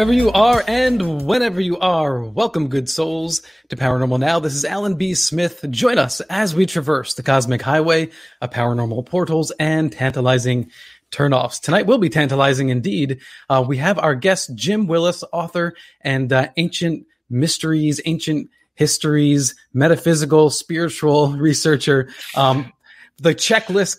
wherever you are and whenever you are. Welcome, good souls, to Paranormal Now. This is Alan B. Smith. Join us as we traverse the cosmic highway of paranormal portals and tantalizing turnoffs. Tonight will be tantalizing indeed. Uh, we have our guest, Jim Willis, author and uh, ancient mysteries, ancient histories, metaphysical, spiritual researcher. Um, the checklist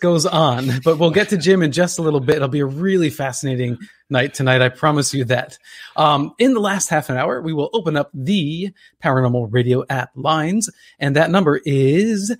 goes on, but we'll get to Jim in just a little bit. It'll be a really fascinating night tonight. I promise you that. Um, in the last half an hour, we will open up the paranormal radio app lines, and that number is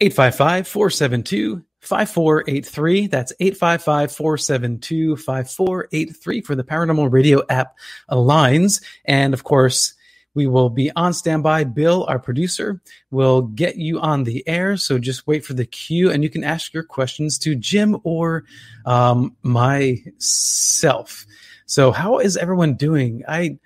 855 472 5483. That's 855 472 5483 for the paranormal radio app lines. And of course, we will be on standby. Bill, our producer, will get you on the air. So just wait for the cue and you can ask your questions to Jim or um, myself. So, how is everyone doing? I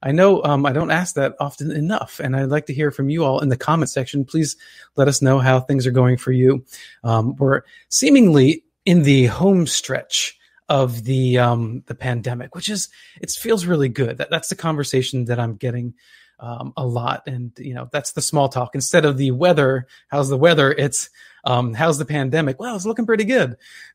I know um, I don't ask that often enough, and I'd like to hear from you all in the comment section. Please let us know how things are going for you. Um, we're seemingly in the home stretch of the um, the pandemic, which is it feels really good. That, that's the conversation that I'm getting um, a lot. And, you know, that's the small talk. Instead of the weather, how's the weather? It's, um, how's the pandemic? Well, it's looking pretty good.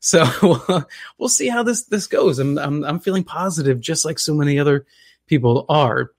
So we'll see how this, this goes. I'm, I'm, I'm feeling positive, just like so many other people are.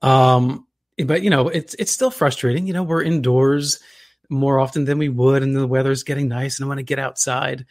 Um, but you know, it's, it's still frustrating. You know, we're indoors more often than we would, and the weather's getting nice and I want to get outside.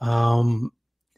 Um,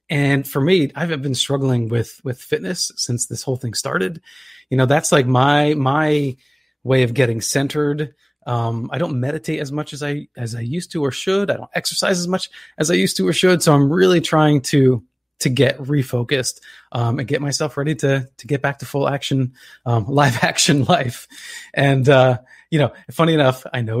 and for me, I've been struggling with with fitness since this whole thing started. You know, that's like my my way of getting centered. Um, I don't meditate as much as I as I used to or should. I don't exercise as much as I used to or should. So I'm really trying to to get refocused um, and get myself ready to to get back to full action, um, live action life. And uh, you know, funny enough, I know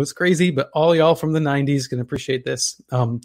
it's crazy, but all y'all from the '90s can appreciate this. Um,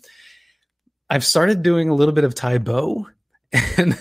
I've started doing a little bit of Tae Bo. And,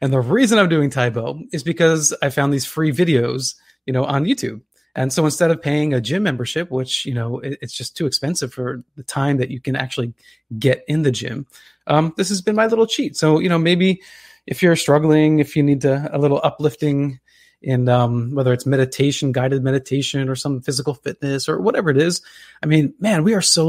and the reason I'm doing Tae Bo is because I found these free videos, you know, on YouTube. And so instead of paying a gym membership, which, you know, it, it's just too expensive for the time that you can actually get in the gym, um, this has been my little cheat. So, you know, maybe if you're struggling, if you need to, a little uplifting in um, whether it's meditation, guided meditation, or some physical fitness or whatever it is. I mean, man, we are so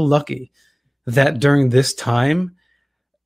lucky that during this time,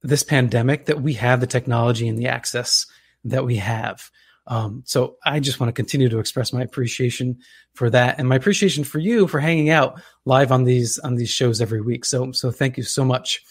this pandemic that we have the technology and the access that we have. Um, so I just want to continue to express my appreciation for that and my appreciation for you for hanging out live on these on these shows every week. So so thank you so much.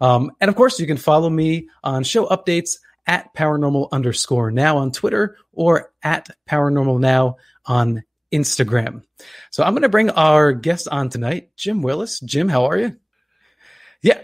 Um, and of course, you can follow me on show updates at paranormal underscore now on Twitter or at paranormal now on Instagram. So I'm going to bring our guest on tonight, Jim Willis. Jim, how are you? Yeah,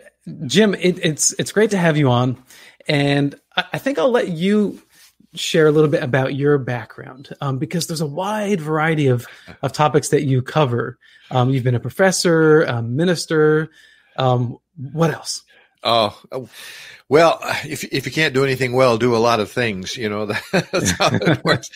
Jim, it, it's it's great to have you on, and I, I, think I'll let you share a little bit about your background um, because there's a wide variety of of topics that you cover. Um, you've been a professor, a minister. Um, what else? Oh, well, if if you can't do anything well, do a lot of things. You know that's how it works.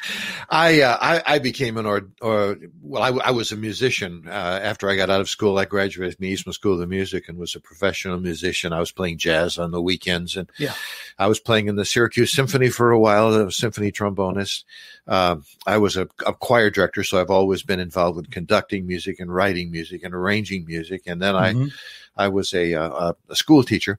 I, uh, I, I became an or or well, I, I was a musician uh, after I got out of school. I graduated from the Eastman School of Music and was a professional musician. I was playing jazz on the weekends, and yeah, I was playing in the Syracuse Symphony for a while. a symphony trombonist. Uh, I was a, a, choir director, so I've always been involved with conducting music and writing music and arranging music. And then mm-hmm. I I was a, uh, a, a school teacher,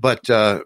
but uh,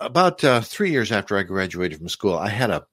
about uh, three years after I graduated from school, I had a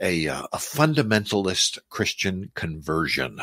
a, uh, a fundamentalist Christian conversion,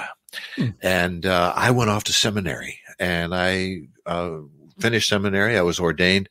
mm. and uh, I went off to seminary, and I uh, finished seminary. I was ordained.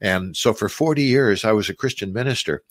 And so for 40 years, I was a Christian minister.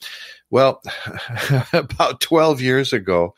Well, about 12 years ago,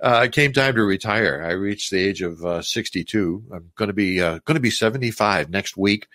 uh, it came time to retire. I reached the age of uh, 62. I'm going to be, uh, going to be 75 next week.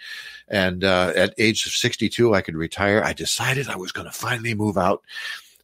And, uh, at age of 62, I could retire. I decided I was going to finally move out,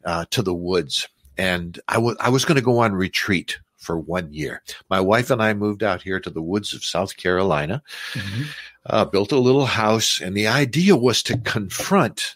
uh, to the woods. And I was, I was going to go on retreat for one year. My wife and I moved out here to the woods of South Carolina, mm-hmm. Uh, built a little house, and the idea was to confront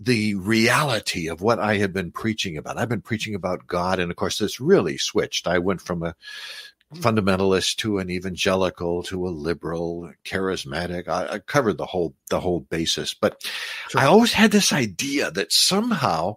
the reality of what I had been preaching about. I've been preaching about God, and of course, this really switched. I went from a fundamentalist to an evangelical to a liberal charismatic I, I covered the whole the whole basis but sure. i always had this idea that somehow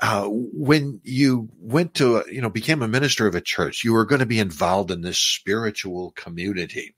uh, when you went to, you know, became a minister of a church, you were going to be involved in this spiritual community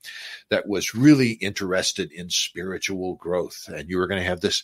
that was really interested in spiritual growth. And you were going to have this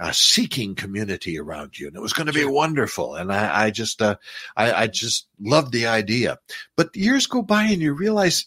uh, seeking community around you. And it was going to be wonderful. And I, I just, uh, I, I just loved the idea. But years go by and you realize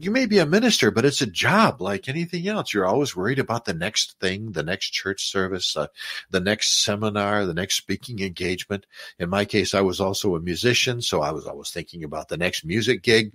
you may be a minister, but it's a job like anything else. You're always worried about the next thing, the next church service, uh, the next seminar, the next speaking engagement. In my case, I was also a musician, so I was always thinking about the next music gig.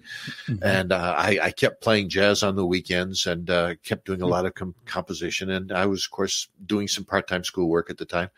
Mm-hmm. And uh, I, I, kept playing jazz on the weekends and uh, kept doing a mm-hmm. lot of com- composition. And I was, of course, doing some part time school work at the time.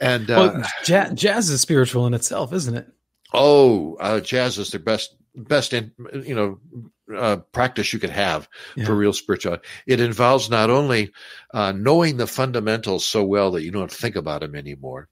And well, uh, jazz, jazz is spiritual in itself, isn't it? Oh, uh, jazz is the best best in you know uh, practice you could have yeah. for real spirituality. It involves not only uh, knowing the fundamentals so well that you don't think about them anymore,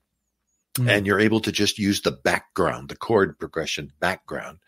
mm. and you're able to just use the background, the chord progression background,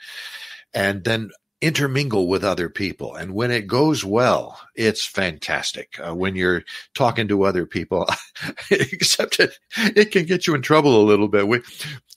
and then intermingle with other people. And when it goes well, it's fantastic. Uh, when you're talking to other people, except it, it can get you in trouble a little bit. We,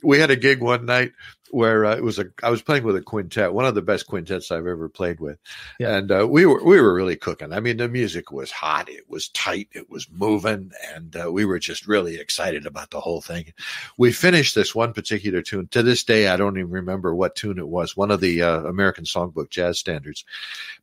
we had a gig one night where uh, it was a I was playing with a quintet, one of the best quintets I've ever played with, yeah. and uh, we were we were really cooking. I mean, the music was hot, it was tight, it was moving, and uh, we were just really excited about the whole thing. We finished this one particular tune. To this day, I don't even remember what tune it was. One of the uh, American Songbook jazz standards,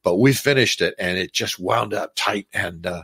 but we finished it, and it just wound up tight. And uh,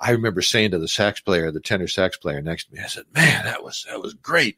I remember saying to the sax player, the tenor sax player next to me, I said, "Man, that was that was great."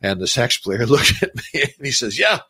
And the sax player looked at me and he says, "Yeah,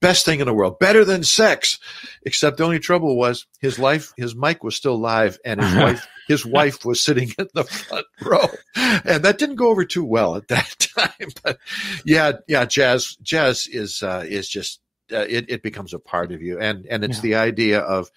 best thing in the world, better than sex." Except the only trouble was his life, his mic was still live, and his wife, his wife was sitting in the front row, and that didn't go over too well at that time. But yeah, yeah, jazz, jazz is uh, is just uh, it, it becomes a part of you, and and it's yeah. the idea of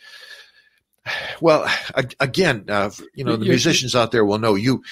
well, again, uh, you know, the musicians out there will know you.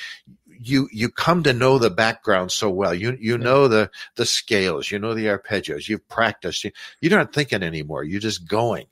You you come to know the background so well. You you know the the scales. You know the arpeggios. You've practiced. You, you're not thinking anymore. You're just going.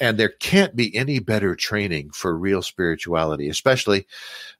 And there can't be any better training for real spirituality, especially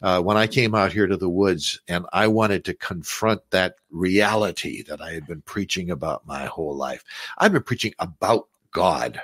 uh, when I came out here to the woods and I wanted to confront that reality that I had been preaching about my whole life. I've been preaching about God,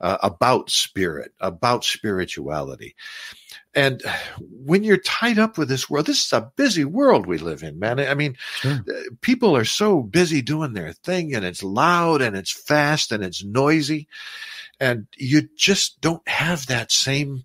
uh, about spirit, about spirituality. And when you're tied up with this world, this is a busy world we live in, man. I mean, sure. Uh, people are so busy doing their thing and it's loud and it's fast and it's noisy. And you just don't have that same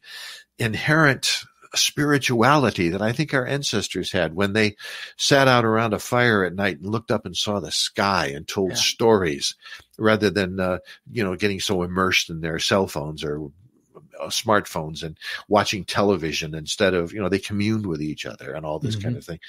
inherent spirituality that I think our ancestors had when they sat out around a fire at night and looked up and saw the sky and told yeah. stories rather than, uh, you know, getting so immersed in their cell phones or uh, smartphones and watching television instead of, you know, they communed with each other and all this mm-hmm. kind of thing.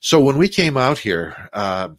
So when we came out here, uh,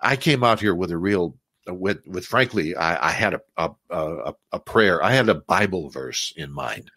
I came out here with a real with with frankly, I, I had a, a, a a prayer. I had a Bible verse in mind.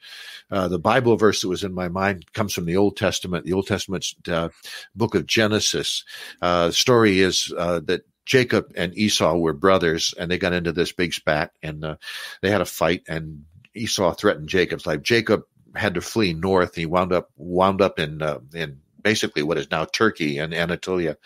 Uh, the Bible verse that was in my mind comes from the Old Testament. The Old Testament uh, book of Genesis. Uh, story is uh, that Jacob and Esau were brothers, and they got into this big spat, and uh, they had a fight, and Esau threatened Jacob's life. Jacob had to flee north. He wound up wound up in uh, in basically what is now Turkey and Anatolia,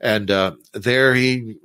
and there he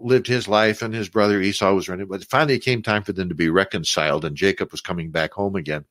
lived his life and his brother Esau was running. But finally, it came time for them to be reconciled, and Jacob was coming back home again.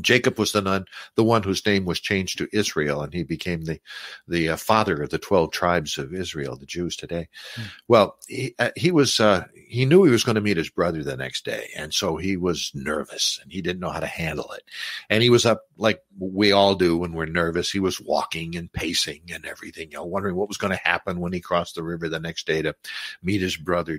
Jacob was the one, the one whose name was changed to Israel, and he became the the uh, father of the twelve tribes of Israel, the Jews today. Mm. Well, he uh, he was uh, he knew he was going to meet his brother the next day, and so he was nervous and he didn't know how to handle it. And he was up like we all do when we're nervous. He was walking and pacing and everything, you know, wondering what was going to happen when he crossed the river the next day to meet his brother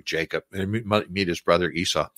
Jacob and meet his brother Esau.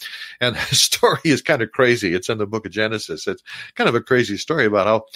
And the story is kind of crazy. It's in the book of Genesis. It's kind of a crazy story about how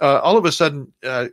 uh, all of a sudden uh,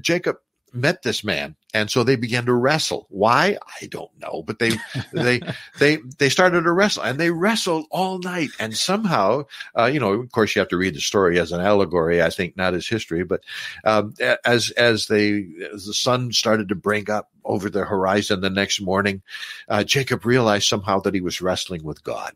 Jacob met this man and so they began to wrestle. Why? I don't know but they they they they started to wrestle and they wrestled all night. And somehow uh, you know of course you have to read the story as an allegory i think not as history but um, as as they as the sun started to break up over the horizon the next morning uh, jacob realized somehow that he was wrestling with god.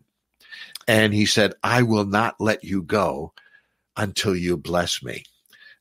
And he said i will not let you go until you bless me.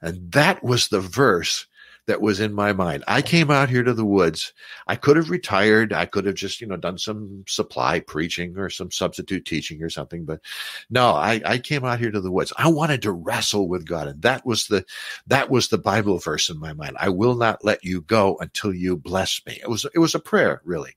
And that was the verse that was in my mind. I came out here to the woods. I could have retired. I could have just, you know, done some supply preaching or some substitute teaching or something. But no, I, I came out here to the woods. I wanted to wrestle with God. And that was the, that was the Bible verse in my mind. I will not let you go until you bless me. It was, it was a prayer, really.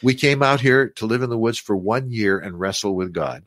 We came out here to live in the woods for one year and wrestle with God.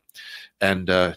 And, uh,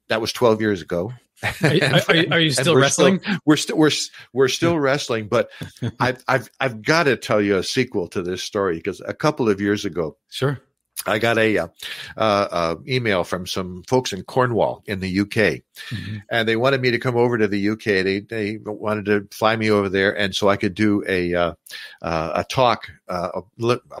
that was 12 years ago. Are, are, are, you still we're wrestling? Still, we're still we're we're still wrestling, but I've I've I've got to tell you a sequel to this story because a couple of years ago, sure, I got a uh, uh, email from some folks in Cornwall in the UK, mm-hmm. and they wanted me to come over to the UK. They they wanted to fly me over there, and so I could do a uh, uh a talk, uh, a, a,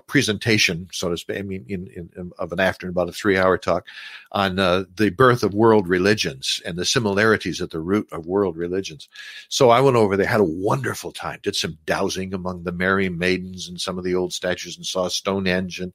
presentation, so to speak. I mean, in, in, in of an afternoon, about a three hour talk on uh, the birth of world religions and the similarities at the root of world religions. So I went over there, had a wonderful time, did some dowsing among the Merry Maidens and some of the old statues, and saw Stonehenge and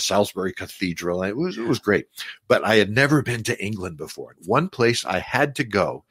South Salisbury Cathedral. It was, it was great. But I had never been to England before. One place I had to go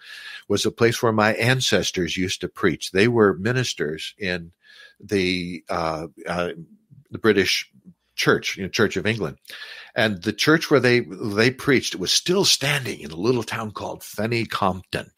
was a place where my ancestors used to preach. They were ministers in the, uh, uh, the British church, you know, Church of England. And the church where they, they preached was still standing in a little town called Fenny Compton.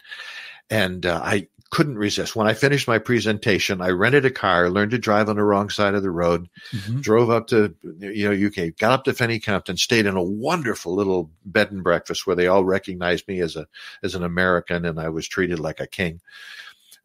And uh, I couldn't resist. When I finished my presentation, I rented a car, learned to drive on the wrong side of the road, mm-hmm. drove up to you know UK, got up to Fenny Compton, stayed in a wonderful little bed and breakfast where they all recognized me as a as an American, and I was treated like a king.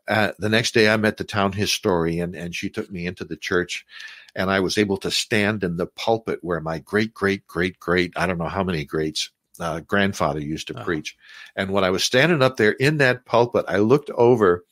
Uh, the next day, I met the town historian, and she took me into the church, and I was able to stand in the pulpit where my great great great great I don't know how many greats uh, grandfather used to oh. preach. And when I was standing up there in that pulpit, I looked over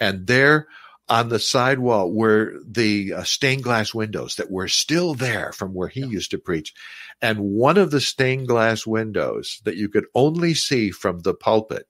and there on the side wall were the uh, stained glass windows that were still there from where he yeah. used to preach. And one of the stained glass windows that you could only see from the pulpit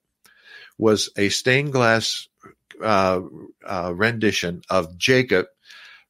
was a stained glass uh, uh rendition of Jacob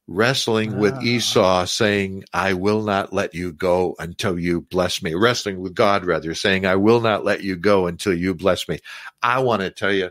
wrestling with ah. Esau, saying, I will not let you go until you bless me. Wrestling with God, rather, saying, I will not let you go until you bless me. I want to tell you,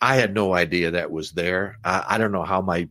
I had no idea that was there. I, I don't know how my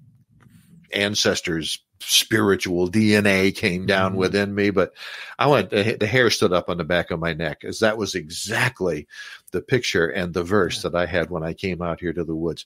ancestors' spiritual DNA came down mm-hmm. within me, but I went, the, the hair stood up on the back of my neck as that was exactly the picture and the verse that I had when I came out here to the woods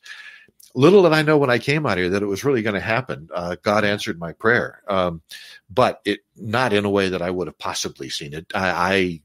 little did I know when I came out here that it was really going to happen. Uh, God answered my prayer, um, but it not in a way that I would have possibly seen it. I,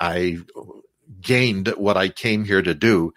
I, I gained what I came here to do,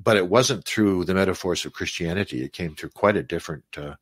but it wasn't through the metaphors of Christianity. It came through quite a different, uh,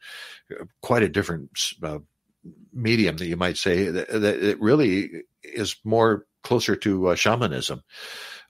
quite a different uh, medium that you might say that, that it really is more closer to uh, shamanism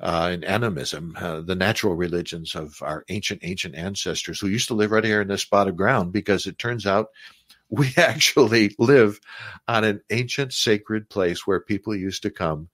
uh, and animism, uh, the natural religions of our ancient, ancient ancestors who used to live right here in this spot of ground because it turns out we actually live on an ancient sacred place where people used to come.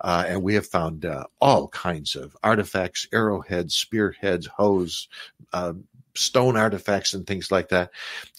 Uh, and we have found uh, all kinds of artifacts, arrowheads, spearheads, hoes, uh, stone artifacts and things like that.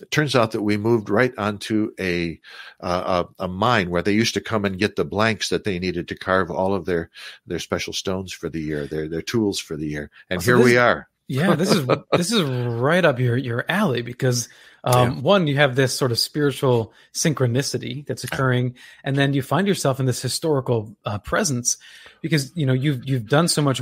It turns out that we moved right onto a, uh, a, a mine where they used to come and get the blanks that they needed to carve all of their their special stones for the year, their their tools for the year. And so here this, we are. yeah, this is this is right up your your alley because um, yeah. one you have this sort of spiritual synchronicity that's occurring, and then you find yourself in this historical uh, presence because you know you've you've done so much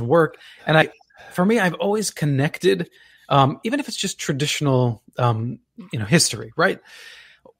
work, and I for me I've always connected um, even if it's just traditional, um, you know, history, right?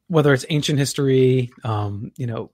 Whether it's ancient history, um, you know,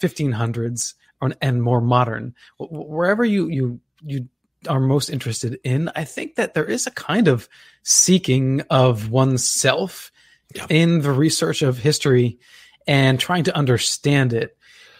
1500s, or, and more modern, wherever you you you are most interested in, I think that there is a kind of seeking of oneself yeah. in the research of history and trying to understand it.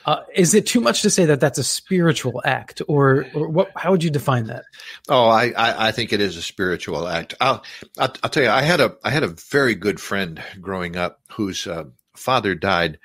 Uh, is it too much to say that that's a spiritual act, or, or what? How would you define that? Oh, I, I, I think it is a spiritual act. I'll, I'll, I'll, tell you, I had a I had a very good friend growing up whose uh, father died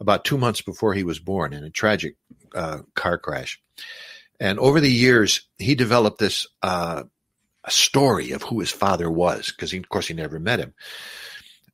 about two months before he was born in a tragic uh, car crash, and over the years he developed this uh, story of who his father was because, of course, he never met him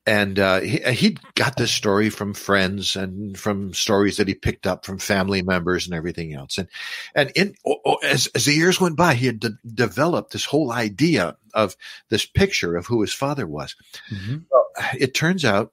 and uh, he he got this story from friends and from stories that he picked up from family members and everything else. And and in as as the years went by, he had de- developed this whole idea of this picture of who his father was. Mm-hmm. Well, it turns out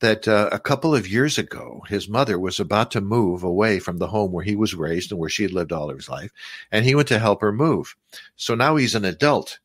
that uh, a couple of years ago, his mother was about to move away from the home where he was raised and where she had lived all of his life, and he went to help her move. So now he's an adult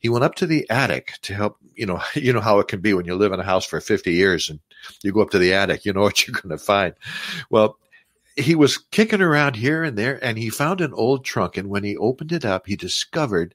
he went up to the attic to help. You know, you know how it can be when you live in a house for 50 years and you go up to the attic. You know what you're going to find. Well, he was kicking around here and there, and he found an old trunk. And when he opened it up, he discovered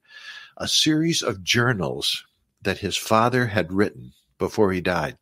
a series of journals that his father had written before he died.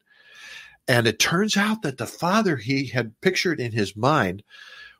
And it turns out that the father he had pictured in his mind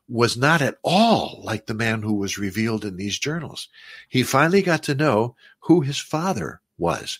was not at all like the man who was revealed in these journals. He finally got to know who his father was.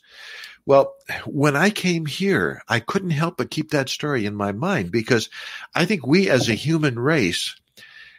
Well, when I came here, I couldn't help but keep that story in my mind because I think we as a human race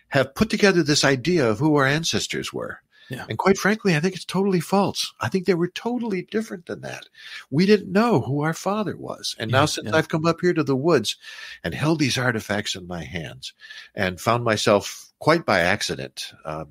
have put together this idea of who our ancestors were. Yeah. And quite frankly, I think it's totally false. I think they were totally different than that. We didn't know who our father was. And yeah, now, since yeah. I've come up here to the woods and held these artifacts in my hands and found myself quite by accident, uh,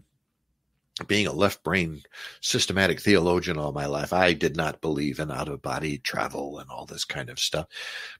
being a left brain systematic theologian all my life, I did not believe in out of body travel and all this kind of stuff.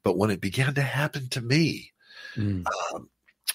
But when it began to happen to me, mm. um,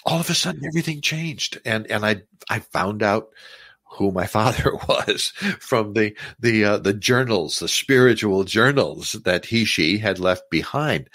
all of a sudden everything changed. And, and I, I found out who my father was from the the uh, the journals, the spiritual journals that he she had left behind.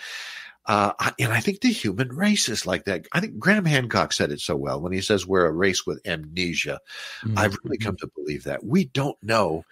Uh, and I think the human race is like that. I think Graham Hancock said it so well when he says we're a race with amnesia. Mm-hmm. I've really come to believe that we don't know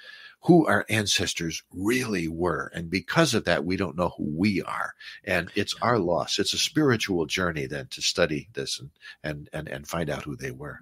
who our ancestors really were. And because of that, we don't know who we are. And it's our loss. It's a spiritual journey then to study this and, and, and, and find out who they were.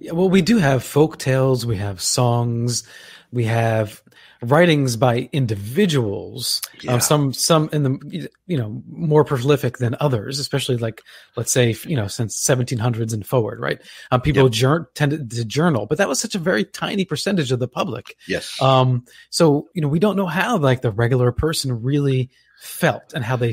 Yeah, well, we do have folk tales, we have songs, we have writings by individuals. Um, yeah. Um, some some in the you know more prolific than others, especially like let's say you know since 1700s and forward, right? Um, people yep. jur- tended to journal, but that was such a very tiny percentage of the public. Yes. Um. So you know we don't know how like the regular person really felt and how they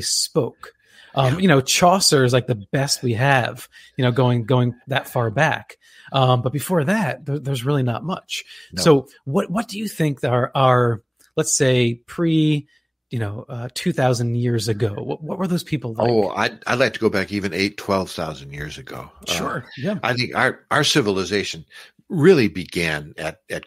spoke. Um. You know, Chaucer is like the best we have. You know, going going that far back. Um, but before that, there, there's really not much. No. So what what do you think are are let's say pre you know uh, 2000 years ago what, what, were those people like oh I'd, I'd like to go back even 8 12000 years ago uh, sure uh, yeah i think our our civilization really began at at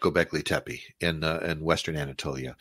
Göbekli Tepe in uh, in western Anatolia.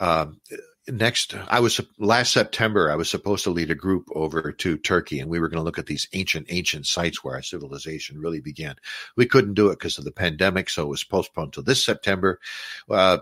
Um, next i was last september i was supposed to lead a group over to turkey and we were going to look at these ancient ancient sites where our civilization really began. We couldn't do it because of the pandemic so it was postponed to this september. Uh,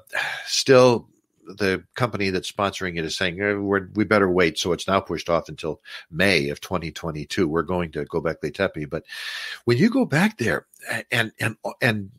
still the company that's sponsoring it is saying eh, we better wait. So it's now pushed off until may of 2022 we're going to Göbekli Tepe but when you go back there and and and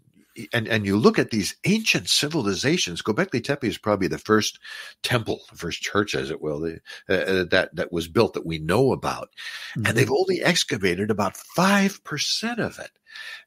and and you look at these ancient civilizations. Göbekli Tepe is probably the first temple, the first church, as it will, the, uh, uh, that that was built that we know about, mm-hmm. and they've only excavated about five percent of it.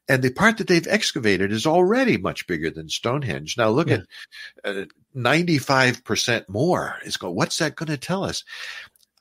And the part that they've excavated is already much bigger than Stonehenge. Now look yeah. at ninety-five percent more. Is go. What's that going to tell us?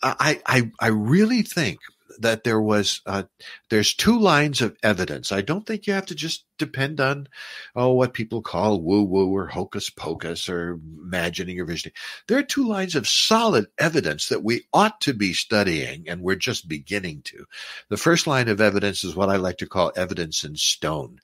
I, I I really think that there was uh, there's two lines of evidence. I don't think you have to just depend on oh what people call woo woo or hocus pocus or imagining or visioning. There are two lines of solid evidence that we ought to be studying, and we're just beginning to. The first line of evidence is what I like to call evidence in stone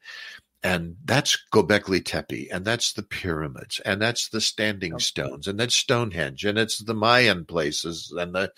and that's Gobekli Tepe, and that's the pyramids, and that's the standing stones, and that's Stonehenge, and it's the Mayan places and the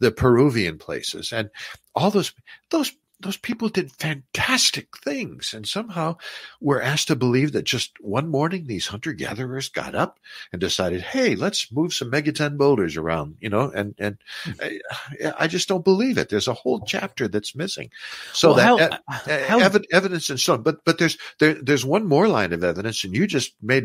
the Peruvian places, and all those those those people did fantastic things. And somehow we're asked to believe that just one morning these hunter gatherers got up and decided, hey, let's move some megaton boulders around, you know, and, and hmm. I, I, just don't believe it. There's a whole chapter that's missing. So well, that how, uh, how, ev- evidence and so on. But, but there's, there, there's one more line of evidence and you just made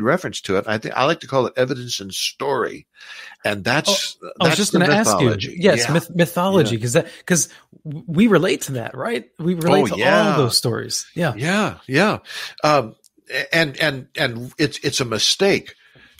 reference to it. I think I like to call it evidence and story. And that's, oh, I was just going to ask you. Yes. Yeah. Myth- mythology. Cause that, cause we relate to that, right? Right? We relate oh, to yeah. all those stories. Yeah. Yeah. Yeah. Um, and, and, and it's, it's a mistake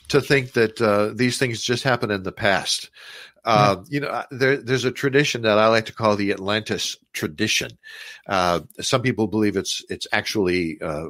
to think that, uh, these things just happen in the past. Uh, you know, there, there's a tradition that I like to call the Atlantis tradition. Uh, some people believe it's it's actually uh,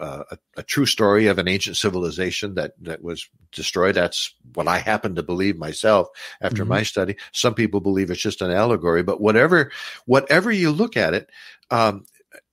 uh, a, a, true story of an ancient civilization that that was destroyed. That's what I happen to believe myself after mm-hmm. my study. Some people believe it's just an allegory, but whatever whatever you look at it, um,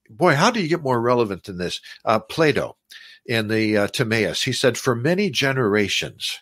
boy, how do you get more relevant than this? Uh, Plato in the uh, Timaeus, he said, for many generations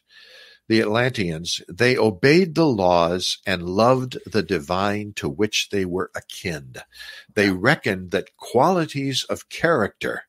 the Atlanteans, they obeyed the laws and loved the divine to which they were akin. They reckoned that qualities of character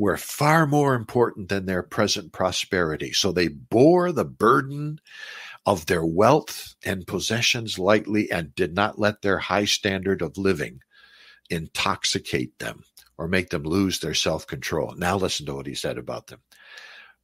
were far more important than their present prosperity. So they bore the burden of their wealth and possessions lightly and did not let their high standard of living intoxicate them or make them lose their self control. Now, listen to what he said about them.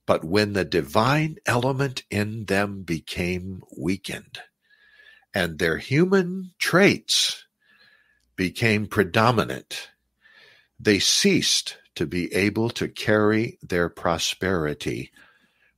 But when the divine element in them became weakened and their human traits became predominant, they ceased to be able to carry their prosperity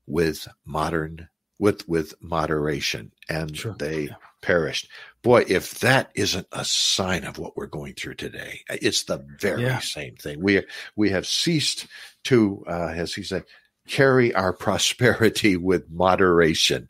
with modern with with moderation and sure. they yeah. perished boy if that isn't a sign of what we're going through today it's the very yeah. same thing we we have ceased to uh, as he said carry our prosperity with moderation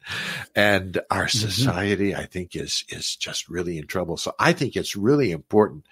and our mm-hmm. society mm-hmm. i think is is just really in trouble so i think it's really important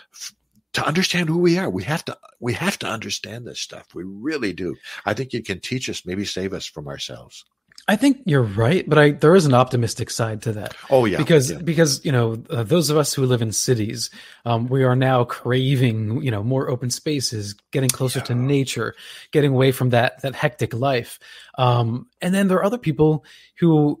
f- to understand who we are. We have to we have to understand this stuff. We really do. I think it can teach us maybe save us from ourselves I think you're right, but I there is an optimistic side to that. Oh yeah, because yeah. because you know uh, those of us who live in cities, um, we are now craving you know more open spaces, getting closer yeah. to nature, getting away from that that hectic life. Um, and then there are other people who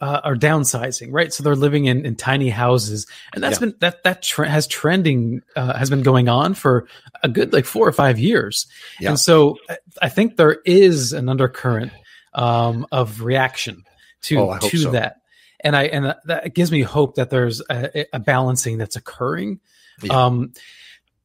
uh, are downsizing, right? So they're living in, in tiny houses, and that's yeah. been that that tre- has trending uh, has been going on for a good like four or five years. And so I think there is an undercurrent um, of reaction to oh, to so. that. And I and that gives me hope that there's a, a balancing that's occurring. Yeah. Um,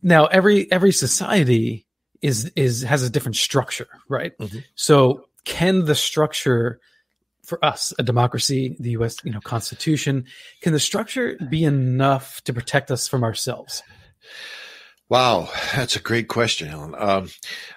now every every society is is has a different structure, right? Mm-hmm. So can the structure for us, a democracy, the U.S. you know Constitution, can the structure be enough to protect us from ourselves? Wow, that's a great question, Alan. Um,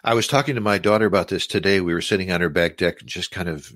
I was talking to my daughter about this today. We were sitting on her back deck, just kind of.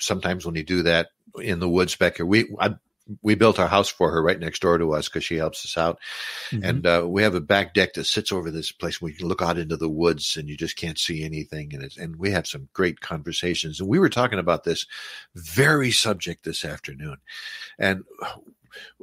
Sometimes when you do that in the woods back here, we I, we built our house for her right next door to us because she helps us out, mm-hmm. and uh, we have a back deck that sits over this place where you can look out into the woods and you just can't see anything, and and we have some great conversations. And we were talking about this very subject this afternoon, and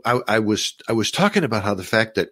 I, I, was I was talking about how the fact that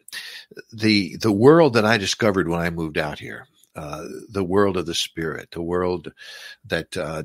the the world that I discovered when I moved out here, uh, the world of the spirit, the world that uh,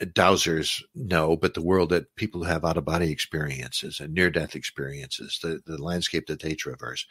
dowsers know, but the world that people who have out of body experiences and near death experiences, the the landscape that they traverse,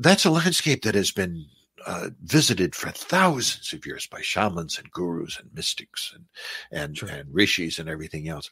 that's a landscape that has been uh, visited for thousands of years by shamans and gurus and mystics and and, sure. and rishis and everything else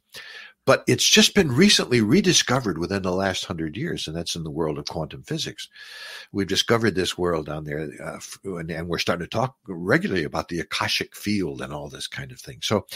but it's just been recently rediscovered within the last hundred years, and that's in the world of quantum physics. We've discovered this world down there, uh, and, and, we're starting to talk regularly about the Akashic field and all this kind of thing. So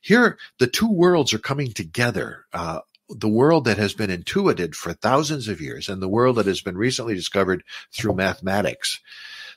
here, the two worlds are coming together. Uh, the world that has been intuited for thousands of years and the world that has been recently discovered through mathematics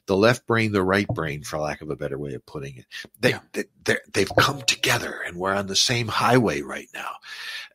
the left brain, the right brain, for lack of a better way of putting it. They, yeah. they, they've come together and we're on the same highway right now.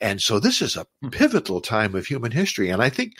And so this is a hmm. pivotal time of human history. And I think,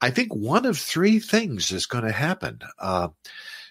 I think one of three things is going to happen. Uh,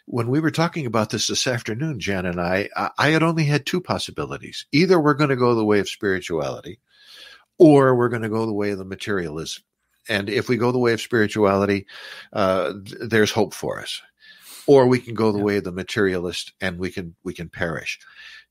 when we were talking about this this afternoon, Jan and I, I had only had two possibilities. Either we're going to go the way of spirituality, or we're going to go the way of the materialism. And if we go the way of spirituality, uh, there's hope for us or we can go the yeah. way of the materialist and we can we can perish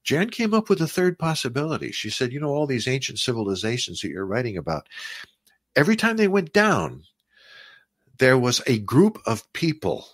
jan came up with a third possibility she said you know all these ancient civilizations that you're writing about every time they went down there was a group of people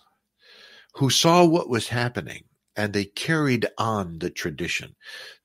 who saw what was happening and they carried on the tradition.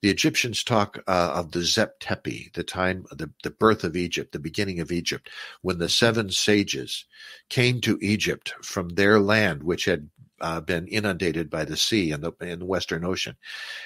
The Egyptians talk uh, of the Zep Tepi, the time, the, the birth of Egypt, the beginning of Egypt, when the seven sages came to Egypt from their land, which had uh, been inundated by the sea in the, in the Western Ocean.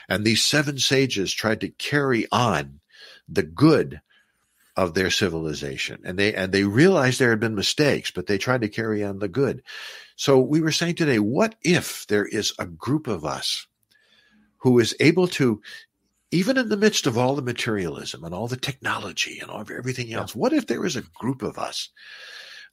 And these seven sages tried to carry on the good of their civilization and they and they realized there had been mistakes but they tried to carry on the good so we were saying today what if there is a group of us who is able to even in the midst of all the materialism and all the technology and all everything else what if there is a group of us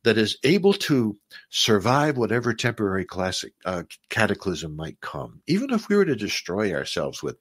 that is able to survive whatever temporary classic uh, cataclysm might come. Even if we were to destroy ourselves with,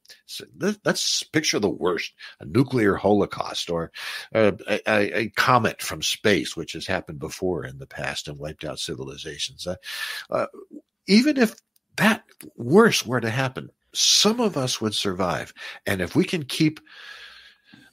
let's picture the worst, a nuclear holocaust or a, a, a comet from space, which has happened before in the past and wiped out civilizations. Uh, uh, even if that worse were to happen, some of us would survive. And if we can keep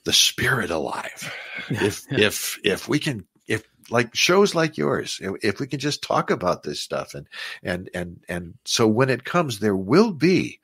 the spirit alive, if if if we can like shows like yours if we can just talk about this stuff and and and and so when it comes there will be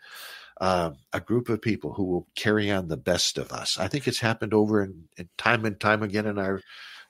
uh, a group of people who will carry on the best of us. I think it's happened over in time and time again in our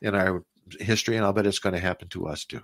in our history and i'll bet it's going to happen to us too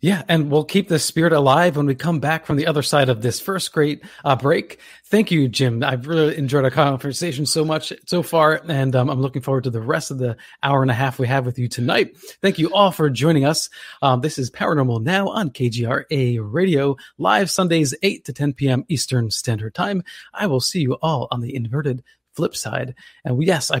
yeah, and we'll keep the spirit alive when we come back from the other side of this first great uh, break. Thank you, Jim. I've really enjoyed our conversation so much so far, and um, I'm looking forward to the rest of the hour and a half we have with you tonight. Thank you all for joining us. Um, this is Paranormal Now on KGRA Radio, live Sundays, 8 to 10 p.m. Eastern Standard Time. I will see you all on the inverted flip side. And yes, I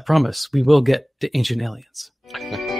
promise we will get to ancient aliens.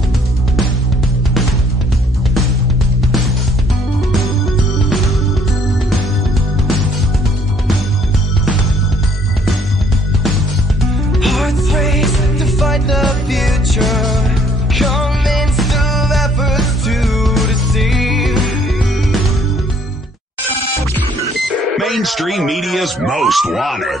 most wanted.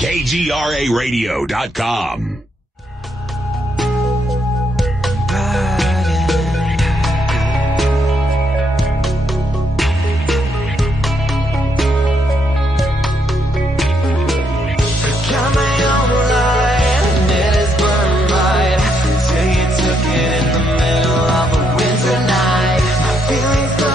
KGRARadio.com.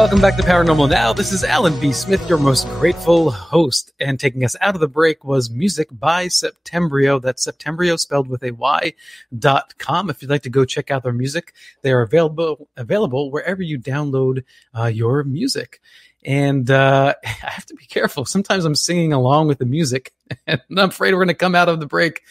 Welcome back to Paranormal Now. This is Alan B. Smith, your most grateful host. And taking us out of the break was music by Septembrio. That's Septembrio spelled with a Y dot com. If you'd like to go check out their music, they are available available wherever you download uh, your music. And uh, I have to be careful. Sometimes I'm singing along with the music, and I'm afraid we're going to come out of the break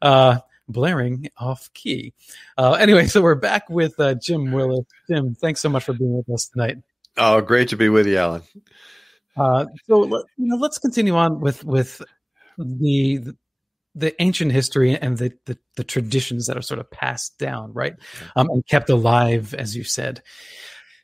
uh, blaring off key. Uh, anyway, so we're back with uh, Jim Willis. Jim, thanks so much for being with us tonight. Oh, great to be with you, Alan. Uh, so you know, let's continue on with with the the ancient history and the, the, the traditions that are sort of passed down, right, um, and kept alive, as you said.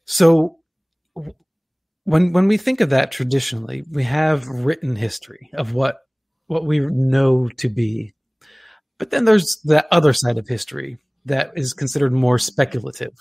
So when when we think of that traditionally, we have written history of what what we know to be, but then there's that other side of history that is considered more speculative.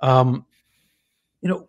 Um, you know,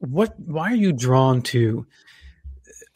what why are you drawn to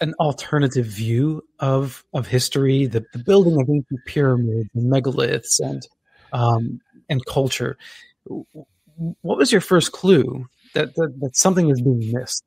an alternative view of of history, the, the building of ancient pyramids and megaliths and um, and culture? What was your first clue that, that that something is being missed?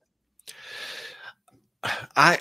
I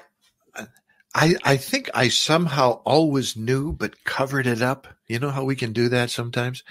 I I think I somehow always knew but covered it up. You know how we can do that sometimes?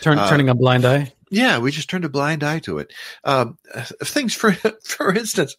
Turn, uh, turning a blind eye. Yeah, we just turned a blind eye to it. Um, things, for for instance,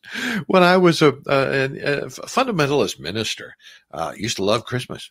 when I was a, a, a fundamentalist minister, uh, used to love Christmas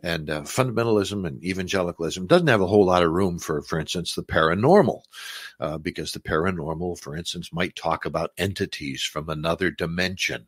and uh, fundamentalism and evangelicalism doesn't have a whole lot of room for, for instance, the paranormal, uh, because the paranormal, for instance, might talk about entities from another dimension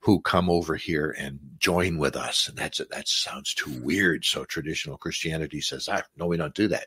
who come over here and join with us, and that's that sounds too weird. So traditional Christianity says, "Ah, no, we don't do that."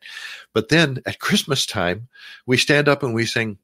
But then at Christmas time, we stand up and we sing.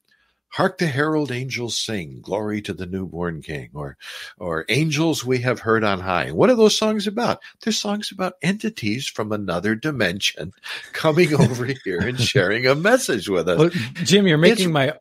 Hark the herald angels sing glory to the newborn king or or angels we have heard on high. What are those songs about? They're songs about entities from another dimension coming over here and sharing a message with us. Well, jim you're making it's, my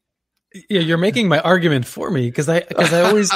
yeah, you're making my argument for me because I because I always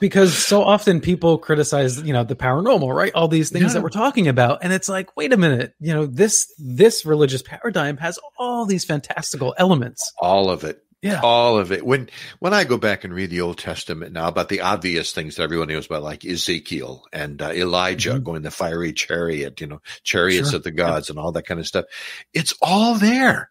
because so often people criticize you know the paranormal right all these things yeah. that we're talking about and it's like wait a minute you know this this religious paradigm has all these fantastical elements all of it yeah all of it when when I go back and read the Old Testament now about the obvious things that everyone knows about like Ezekiel and uh, Elijah mm-hmm. going the fiery chariot you know chariots sure. of the gods yeah. and all that kind of stuff it's all there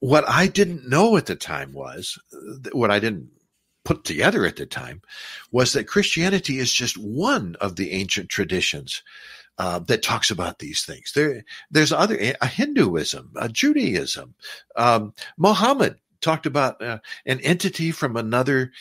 what I didn't know at the time was what I didn't put together at the time was that Christianity is just one of the ancient traditions uh, that talks about these things. There, there's other a Hinduism, a Judaism, um, Muhammad talked about uh, an entity from another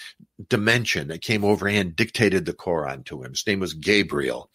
dimension that came over and dictated the Quran to him. His name was Gabriel.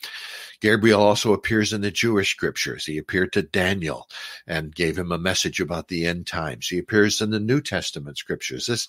Gabriel also appears in the Jewish scriptures. He appeared to Daniel and gave him a message about the end times. He appears in the New Testament scriptures. This,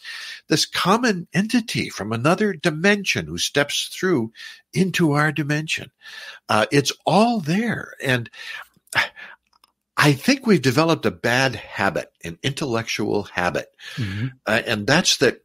this common entity from another dimension who steps through into our dimension. Uh, it's all there. And I think we've developed a bad habit, an intellectual habit. Mm-hmm. Uh, and that's that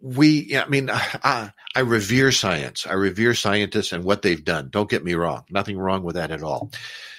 we, I mean, I, I revere science. I revere scientists and what they've done. Don't get me wrong. Nothing wrong with that at all.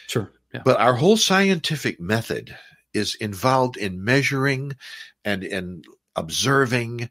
Sure. Yeah. But our whole scientific method is involved in measuring and in observing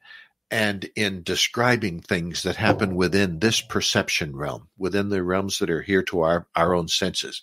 and in describing things that happen within this perception realm, within the realms that are here to our, our own senses.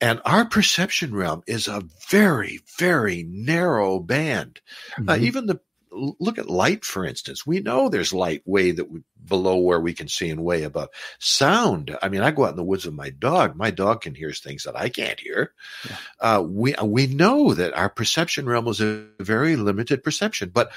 And our perception realm is a very, very narrow band. Uh, mm-hmm. Uh, even the look at light, for instance. We know there's light way that we, below where we can see and way above. Sound. I mean, I go out in the woods with my dog. My dog can hear things that I can't hear. Yeah. Uh, we we know that our perception realm is a very limited perception, but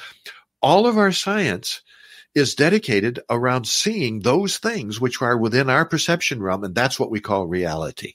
all of our science is dedicated around seeing those things which are within our perception realm, and that's what we call reality.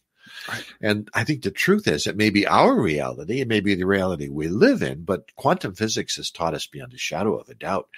Right. And I think the truth is it may be our reality, it may be the reality we live in, but quantum physics has taught us beyond a shadow of a doubt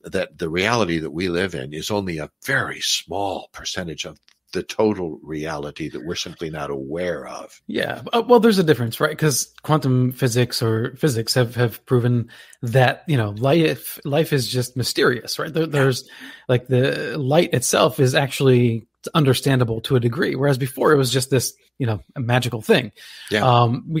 that the reality that we live in is only a very small percentage of the total reality that we're simply not aware of. Yeah. Uh, well, there's a difference, right? Because quantum physics or physics have, have proven that, you know, life, life is just mysterious, right? There, there's like the light itself is actually understandable to a degree. Whereas before it was just this, you know, a magical thing. Yeah. Um, we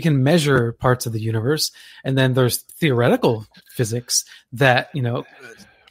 can measure parts of the universe and then there's theoretical physics that, you know,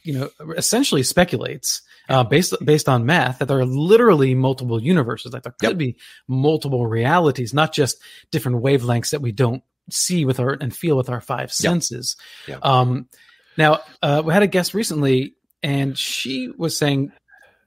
you know, essentially speculates uh, based based on math that there are literally multiple universes. Like there could yep. be multiple realities, not just different wavelengths that we don't see with our and feel with our five senses. Yep. Um, now uh, we had a guest recently, and she was saying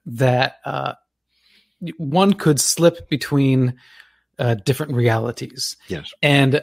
that uh, one could slip between uh, different realities. Yes. And uh,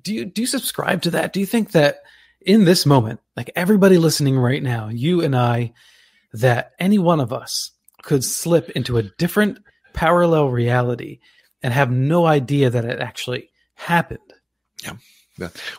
do you do you subscribe to that? Do you think that in this moment, like everybody listening right now, you and I, that any one of us could slip into a different parallel reality and have no idea that it actually happened. Yeah.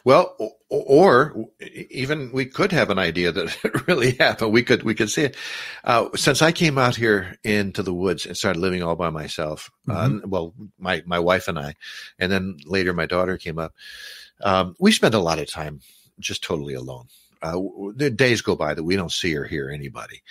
Well, or, even we could have an idea that it really happened. We could we could see it. Uh, since I came out here into the woods and started living all by myself, uh, mm-hmm. uh, well, my my wife and I, and then later my daughter came up. Um, we spent a lot of time just totally alone. Uh, the days go by that we don't see or hear anybody.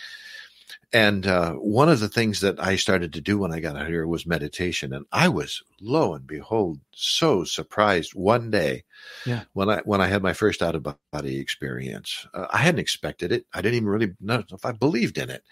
And uh, one of the things that I started to do when I got out here was meditation, and I was lo and behold so surprised one day yeah. when I when I had my first out of body experience. Uh, I hadn't expected it. I didn't even really know if I believed in it.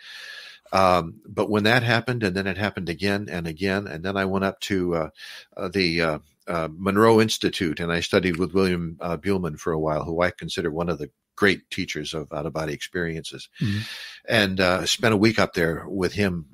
Um, but when that happened, and then it happened again and again, and then I went up to uh, uh the uh, uh, Monroe Institute and I studied with William uh, Buhlman for a while, who I consider one of the great teachers of out of body experiences, mm-hmm. and uh, spent a week up there with him,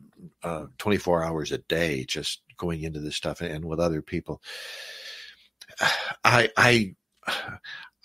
uh, 24 hours a day, just going into this stuff and with other people. I, I,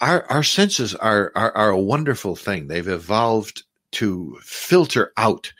our, our senses are, are, are a wonderful thing. They've evolved to filter out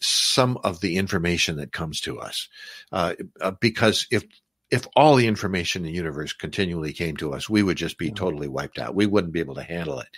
some of the information that comes to us. Uh because if if all the information in the universe continually came to us, we would just be totally wiped out. We wouldn't be able to handle it.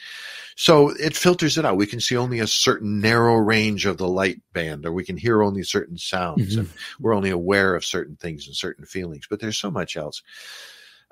So it filters it out. We can see only a certain narrow range of the light band, or we can hear only certain sounds, Mhm. and we're only aware of certain things and certain feelings. But there's so much else.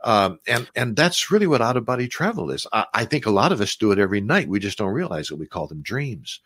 Um, and and that's really what out of body travel is. I, I think a lot of us do it every night. We just don't realize it. We call them dreams.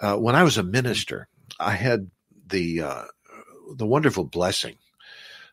Uh, when I was a minister, I had the uh, the wonderful blessing.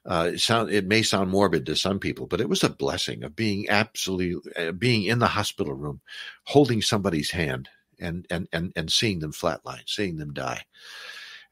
Uh, it sound it may sound morbid to some people, but it was a blessing of being absolutely uh, being in the hospital room, holding somebody's hand and and and and seeing them flatline, seeing them die.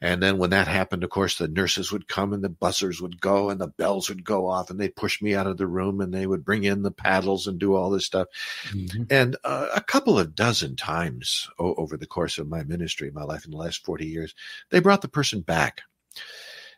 And then when that happened, of course, the nurses would come and the buzzers would go and the bells would go off and they'd push me out of the room and they would bring in the paddles and do all this stuff. Mhm. And uh, a couple of dozen times o- over the course of my ministry, my life in the last 40 years, they brought the person back.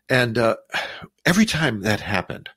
And uh, every time that happened,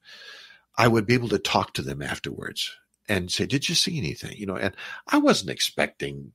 I would be able to talk to them afterwards and say, Did you see anything? You know, and I wasn't expecting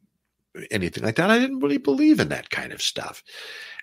anything like that. I didn't really believe in that kind of stuff.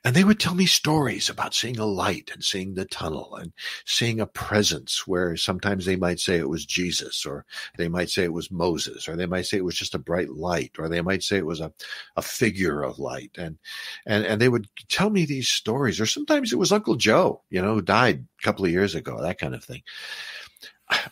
And they would tell me stories about seeing a light and seeing the tunnel and seeing a presence where sometimes they might say it was Jesus or they might say it was Moses or they might say it was just a bright light or they might say it was a, a figure of light. And, and, and they would tell me these stories or sometimes it was Uncle Joe, you know, who died a couple of years ago, that kind of thing.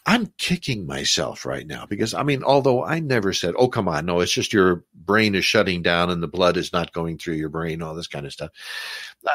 I'm kicking myself right now because I mean, although I never said, "Oh, come on, no, it's just your brain is shutting down and the blood is not going through your brain," all this kind of stuff.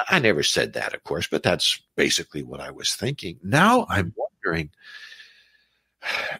I never said that, of course, but that's basically what I was thinking. Now I'm wondering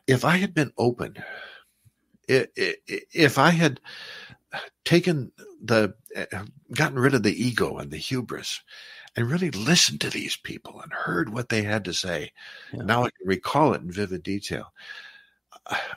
if I had been open, if I had taken the, eh, gotten rid of the ego and the hubris, and really listened to these people and heard what they had to say. Yeah. Now I can recall it in vivid detail.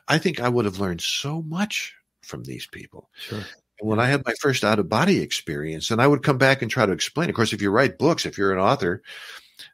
I think I would have learned so much from these people. Sure. And when I had my first out of body experience, and I would come back and try to explain. Of course, if you write books, if you're an author,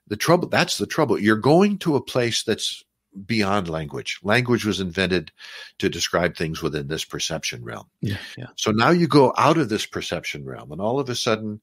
the trouble that's the trouble. You're going to a place that's beyond language. Language was invented to describe things within this perception realm. Yeah. Yeah. So now you go out of this perception realm, and all of a sudden,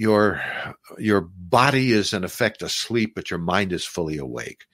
your your body is in effect asleep, but your mind is fully awake,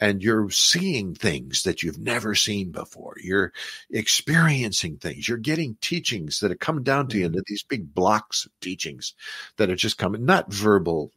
and you're seeing things that you've never seen before. You're experiencing things. You're getting teachings that have come down to you mm-hmm. into these big blocks of teachings that are just coming, not verbal.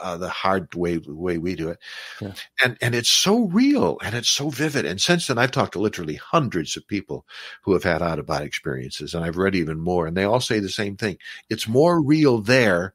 Uh, the hard way way we do it, Yeah. and and it's so real and it's so vivid. And since then, I've talked to literally hundreds of people who have had out of body experiences, and I've read even more, and they all say the same thing. It's more real there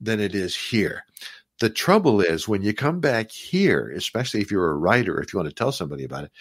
than it is here. The trouble is when you come back here, especially if you're a writer, if you want to tell somebody about it,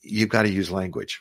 you've got to use language.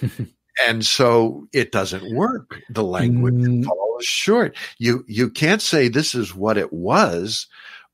and so it doesn't work. The language Mm, falls short. You you can't say this is what it was.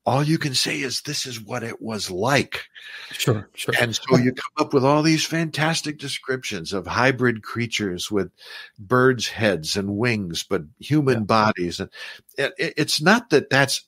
All you can say is this is what it was like. sure. Sure. And so you come up with all these fantastic descriptions of hybrid creatures with birds' heads and wings, but human Yeah. bodies. And it, it- it's not that that's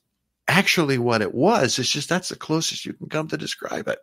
actually what it was. It's just that's the closest you can come to describe it.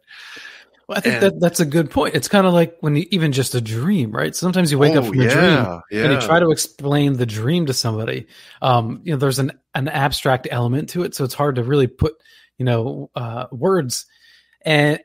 Well, I think and- that that's a good point. It's kind of like when you, even just a dream, right? Sometimes you wake up Oh, from a dream yeah, and you try to explain the dream to somebody. Um, you know, there's an an abstract element to it, so it's hard to really put you know uh, words and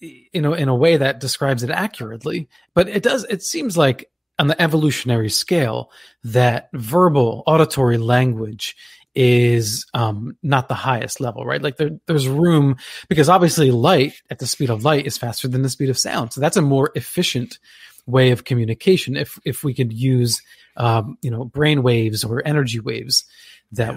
you know in a way that describes it accurately. But it does. It seems like on the evolutionary scale that verbal auditory language is um, not the highest level, right? Like there, there's room because obviously light at the speed of light is faster than the speed of sound, so that's a more efficient way of communication. If if we could use um, you know brain waves or energy waves that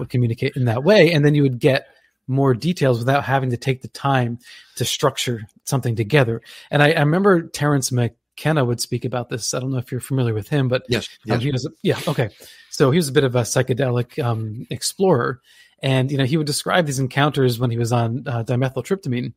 would communicate in that way, and then you would get more details without having to take the time to structure something together. And I, I remember Terence McKenna would speak about this. I don't know if you're familiar with him, but Yes. um, yes. he was, yeah, okay. So he was a bit of a psychedelic um, explorer, and you know he would describe these encounters when he was on uh, dimethyltryptamine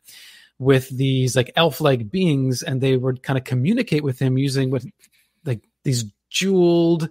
with these like elf-like beings, and they would kind of communicate with him using what like these jeweled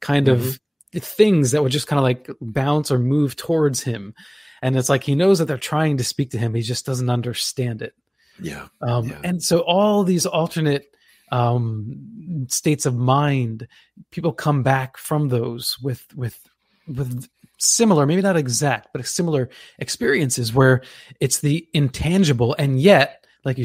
kind of things that would just kind of like bounce or move towards him, and it's like he knows that they're trying to speak to him, he just doesn't understand it. yeah. Um, Yeah. And so all these alternate um, states of mind, people come back from those with with with similar, maybe not exact, but similar experiences where it's the intangible, and yet, like you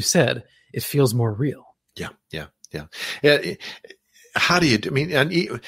said, it feels more real. Yeah, yeah, yeah. yeah how do you? I mean, and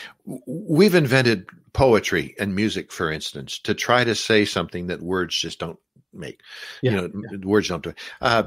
we've invented poetry and music, for instance, to try to say something that words just don't make. Yeah, you know, yeah. words don't do it. Uh,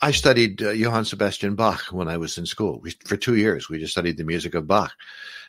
I studied uh, Johann Sebastian Bach when I was in school. We, for two years, we just studied the music of Bach,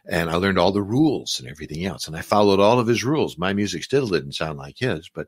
and I learned all the rules and everything else. And I followed all of his rules. My music still didn't sound like his, but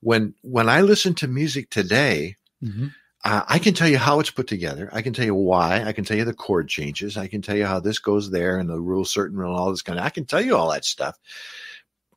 when when I listen to music today. Mm-hmm. Uh, I can tell you how it's put together. I can tell you why. I can tell you the chord changes. I can tell you how this goes there and the rule certain and all this kind of. I can tell you all that stuff,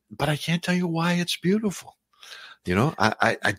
but I can't tell you why it's beautiful. You know, I, I, I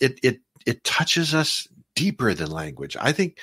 it, it, it touches us deeper than language. I think,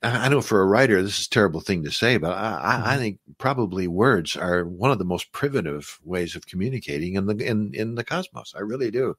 I know for a writer, this is a terrible thing to say, but I, I mm-hmm. think probably words are one of the most primitive ways of communicating in the in, in the cosmos. I really do.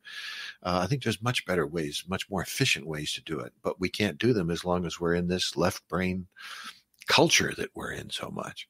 Uh, I think there's much better ways, much more efficient ways to do it, but we can't do them as long as we're in this left brain culture that we're in so much.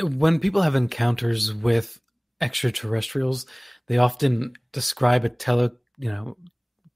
When people have encounters with extraterrestrials, they often describe a tele, you know,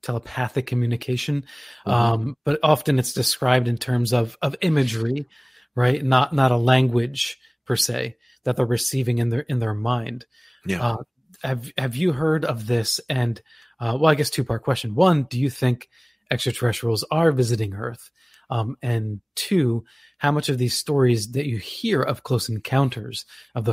telepathic communication, mm-hmm. um, but often it's described in terms of of imagery, right? Not not a language per se that they're receiving in their in their mind. Yeah. Uh, have Have you heard of this? And uh, well, I guess two part question. One, do you think extraterrestrials are visiting Earth? Um, and two, how much of these stories that you hear of close encounters of the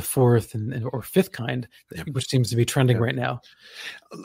fourth and, or fifth kind, yeah. which seems to be trending yeah. right now?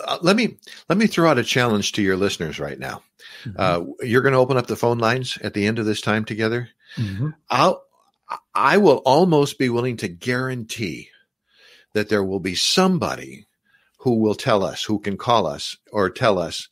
Uh, let me let me throw out a challenge to your listeners right now. Mm-hmm. Uh, you're going to open up the phone lines at the end of this time together. Mm-hmm. I'll I will almost be willing to guarantee that there will be somebody who will tell us, who can call us or tell us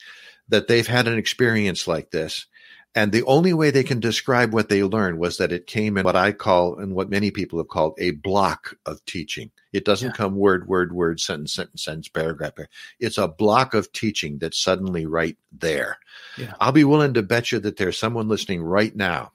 that they've had an experience like this and the only way they can describe what they learned was that it came in what I call and what many people have called a block of teaching. It doesn't yeah. come word, word, word, sentence, sentence, sentence, paragraph. It's a block of teaching that's suddenly right there. Yeah. I'll be willing to bet you that there's someone listening right now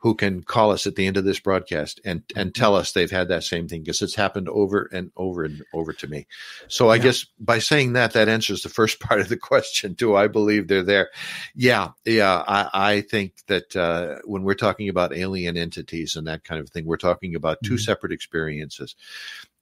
who can call us at the end of this broadcast and and tell us they've had that same thing because it's happened over and over and over to me. So I yeah. guess by saying that, that answers the first part of the question. Do I believe they're there? Yeah, yeah. I, I think that uh, when we're talking about alien entities and that kind of thing, we're talking about 2 mm-hmm. separate experiences.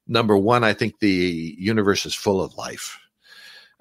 Number one, I think the universe is full of life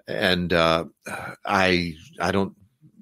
and uh, I I don't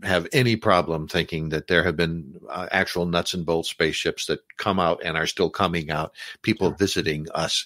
have any problem thinking that there have been uh, actual nuts and bolts spaceships that come out and are still coming out, people sure. visiting us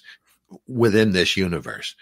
within this universe.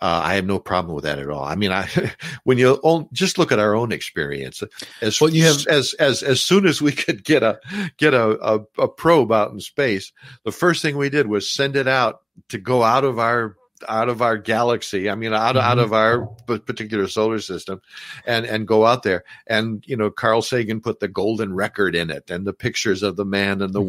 Uh, I have no problem with that at all. I mean, I when you own, just look at our own experience, as well, you have, as as as soon as we could get a get a, a, a probe out in space, the first thing we did was send it out to go out of our out of our galaxy. I mean, out, mm-hmm. out of our particular solar system, and and go out there. And you know, Carl Sagan put the golden record in it, and the pictures of the man and the mm-hmm.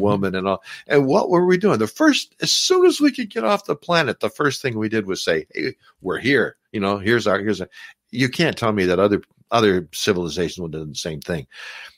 woman and all. And what were we doing? The first, as soon as we could get off the planet, the first thing we did was say, "Hey, we're here." You know, here's our here's a. You can't tell me that other other civilizations would do the same thing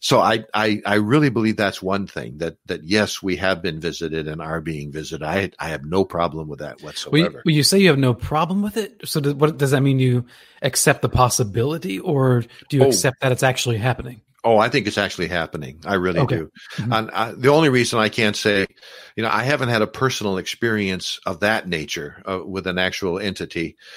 so I, I, I really believe that's one thing that, that yes, we have been visited and are being visited. I, I have no problem with that whatsoever. Well, you, say you have no problem with it. So does, what does that mean? You accept the possibility or do you oh. accept that it's actually happening? Oh, I think it's actually happening. I really okay. do. Mm-hmm. And I, the only reason I can't say, you know, I haven't had a personal experience of that nature uh, with an actual entity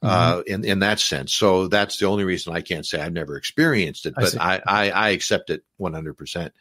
uh, mm-hmm. in in that sense. So that's the only reason I can't say I've never experienced it. But I, I, I, accept it one hundred percent.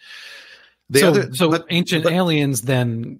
So, other, so but, ancient but, aliens then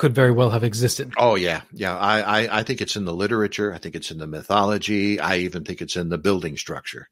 could very well have existed. Oh yeah, yeah. I, I, I think it's in the literature. I think it's in the mythology. I even think it's in the building structure.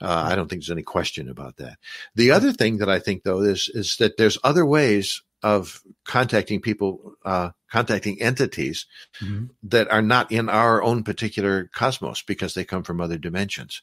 Uh, I don't think there's any question about that. The other thing that I think though is is that there's other ways of contacting people, uh, contacting entities mm-hmm. that are not in our own particular cosmos because they come from other dimensions.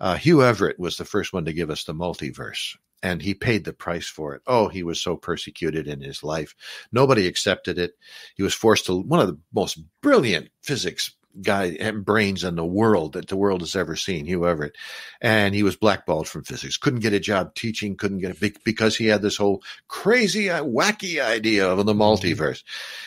Uh, Hugh Everett was the first one to give us the multiverse and he paid the price for it. Oh, he was so persecuted in his life. Nobody accepted it. He was forced to one of the most brilliant physics guy and brains in the world that the world has ever seen, Hugh Everett. And he was blackballed from physics, couldn't get a job teaching, couldn't get it because he had this whole crazy, uh, wacky idea of the multiverse.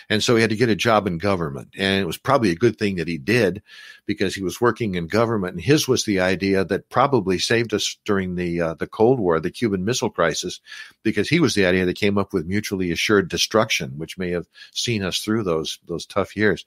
And so he had to get a job in government. And it was probably a good thing that he did because he was working in government. And his was the idea that probably saved us during the, uh, the Cold War, the Cuban Missile Crisis, because he was the idea that came up with mutually assured destruction, which may have seen us through those, those tough years.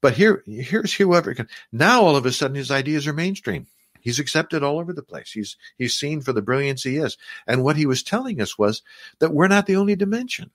But here, here's whoever can. Now all of a sudden his ideas are mainstream. He's accepted all over the place. He's he's seen for the brilliance he is. And what he was telling us was that we're not the only dimension.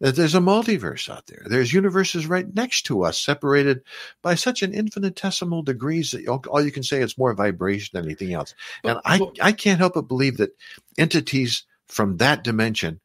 That there's a multiverse out there. There's universes right next to us, separated by such an infinitesimal degrees that all you can say is more vibration than anything else. And I I can't help but believe that entities from that dimension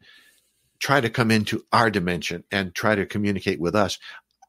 try to come into our dimension and try to communicate with us.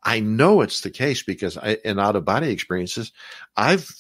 I know it's the case because I, in out of body experiences, I've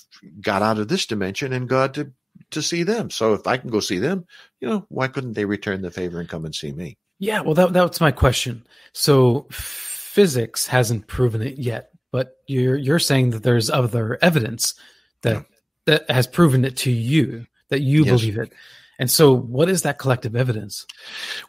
got out of this dimension and got to to see them. So if I can go see them, you know, why couldn't they return the favor and come and see me? Yeah, well, that that's my question. So physics hasn't proven it yet, but you're you're saying that there's other evidence that yeah. that has proven it to you that you yes. believe it. And so, what is that collective evidence?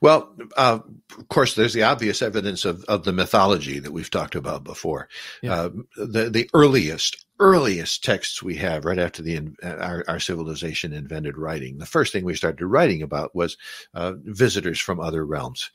Well, uh, of course, there's the obvious evidence of, of the mythology that we've talked about before. Yeah. Uh, the the earliest earliest texts we have right after the our, our, civilization invented writing the first thing we started writing about was uh, visitors from other realms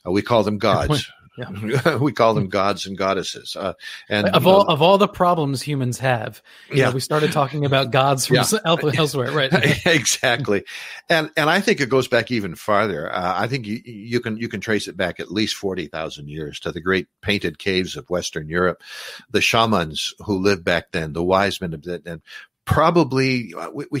uh, we call them gods yeah. we call them gods and goddesses. Uh, and of all of all the problems humans have, yeah, know, we started talking about gods from yeah. elsewhere, right? exactly, and and I think it goes back even farther. Uh, I think you you can you can trace it back at least forty thousand years to the great painted caves of Western Europe, the shamans who lived back then, the wise men, of that, and probably uh, we, we,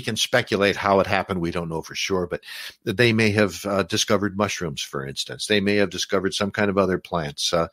can speculate how it happened. We don't know for sure but they may have uh, discovered mushrooms for instance. They may have discovered some kind of other plants uh,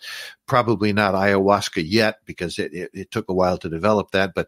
probably not ayahuasca yet because it, it, it, took a while to develop that but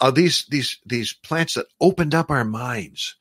uh, these these these plants that opened up our minds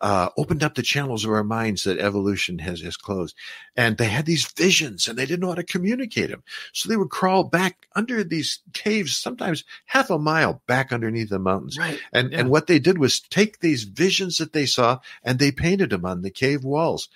uh, opened up the channels of our minds that evolution has, has closed. And they had these visions and they didn't know how to communicate them. So they would crawl back under these caves, sometimes half a mile back underneath the mountains. Right. And, yeah. and what they did was take these visions that they saw and they painted them on the cave walls.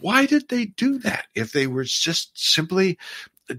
Why did they do that if they were just simply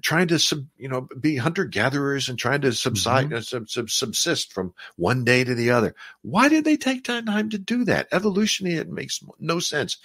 trying to sub, you know be hunter gatherers and trying to subside mm-hmm. uh, sub, sub, subsist from one day to the other. Why did they take time to do that? Evolutionary it makes no sense.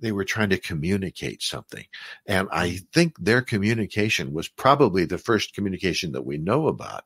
They were trying to communicate something. And i think their communication was probably the first communication that we know about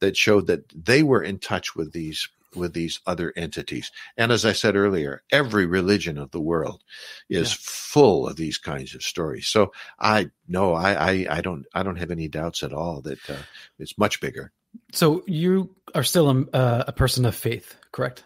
that showed that they were in touch with these with these other entities. And as I said earlier, every religion of the world is yeah. full of these kinds of stories. So I no, I, I, I don't I don't have any doubts at all that uh, it's much bigger. So you are still a, uh, a person of faith, correct?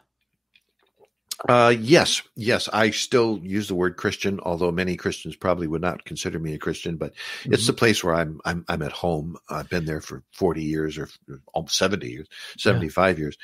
Uh, yes, yes. I still use the word Christian, although many Christians probably would not consider me a Christian. But mm-hmm. it's the place where I'm. I'm. I'm at home. I've been there for forty years or almost seventy years, seventy five yeah. years,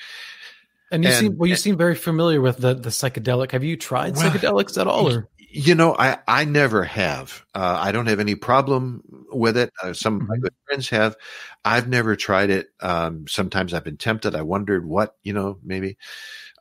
and you and, seem well. You seem very familiar with the the psychedelic. Have you tried well, psychedelics at all? Or you know, I I never have. Uh, I don't have any problem with it. Uh, some of my mm-hmm. good friends have. I've never tried it. Um, sometimes I've been tempted. I wondered what you know maybe.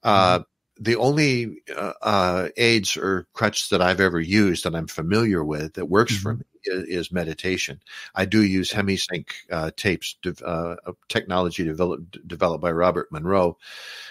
Uh, mm-hmm. The only uh, uh, aids or crutch that I've ever used that I'm familiar with that works mm-hmm. for me is, is, meditation. I do use HemiSync uh, tapes, uh, technology developed developed by Robert Monroe,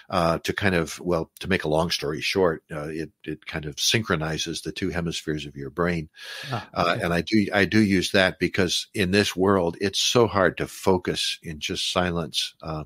uh, to kind of well, to make a long story short, uh, it it kind of synchronizes the two hemispheres of your brain, ah, uh, okay. and I do I do use that because in this world it's so hard to focus in just silence, uh,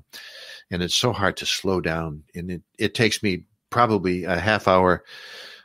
and it's so hard to slow down, and it it takes me probably a half hour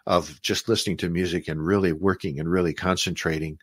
of just listening to music and really working and really concentrating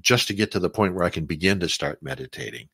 just to get to the point where I can begin to start meditating.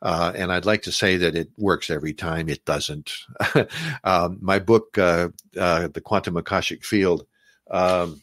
Uh, and I'd like to say that it works every time. It doesn't. um, my book, uh, uh, The Quantum Akashic Field, um,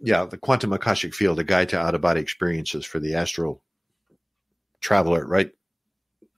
yeah, The Quantum Akashic Field, a guide to out of body experiences for the astral traveler, right?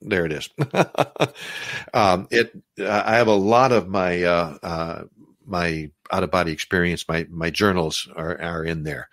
There it is. um, it. I have a lot of my uh, uh, my out of body experience, my my journals are are in there.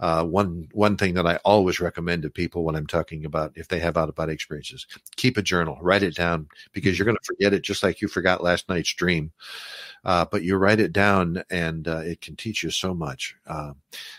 Uh, one one thing that I always recommend to people when I'm talking about if they have out of body experiences, keep a journal, write it down because you're going to forget it just like you forgot last night's dream. Uh, but you write it down, and uh, it can teach you so much. Uh,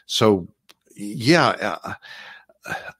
so, yeah.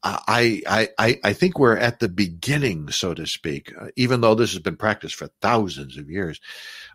I, I, I think we're at the beginning, so to speak, uh, even though this has been practiced for thousands of years.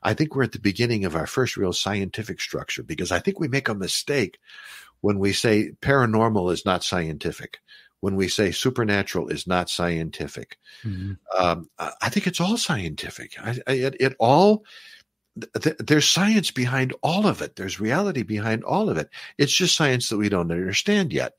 I think we're at the beginning of our first real scientific structure because I think we make a mistake when we say paranormal is not scientific, when we say supernatural is not scientific. Mm-hmm. Um, I think it's all scientific. I, I, it, it all th- there's science behind all of it. There's reality behind all of it. It's just science that we don't understand yet.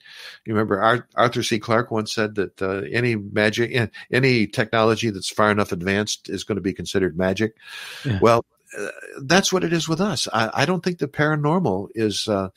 You remember Arthur C. Clarke once said that uh, any magic, eh, any technology that's far enough advanced is going to be considered magic. Yeah. Well, uh, that's what it is with us. I, I don't think the paranormal is. Uh,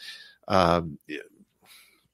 um,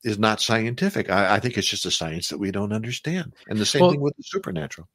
is not scientific. I, I, think it's just a science that we don't understand. And the same well, thing with the supernatural.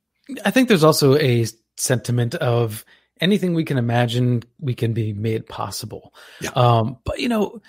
I think there's also a sentiment of anything we can imagine, we can be made possible. Yeah. Um, but you know,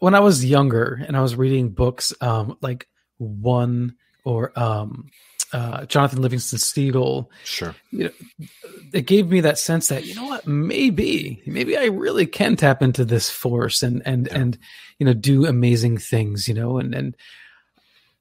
when I was younger and I was reading books, um, like one or um, uh, Jonathan Livingston Seagull, sure, you know, it gave me that sense that you know what, maybe, maybe I really can tap into this force and and yeah. and you know do amazing things, you know, and and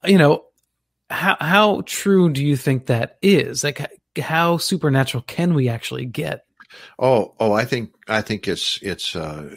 you know how how true do you think that is? Like how supernatural can we actually get? Oh, oh, I think I think it's it's uh,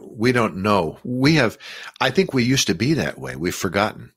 we don't know. We have, I think we used to be that way. We've forgotten.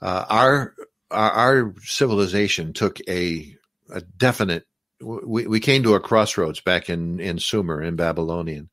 Uh, our, our, our civilization took a a definite. We we came to a crossroads back in in Sumer in Babylonian,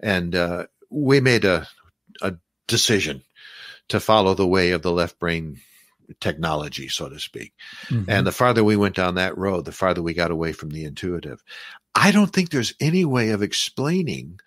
and uh, we made a a decision to follow the way of the left brain technology, so to speak. Mm-hmm. And the farther we went down that road, the farther we got away from the intuitive. I don't think there's any way of explaining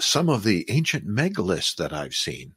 some of the ancient megaliths that I've seen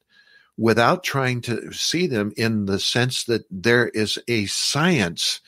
without trying to see them in the sense that there is a science.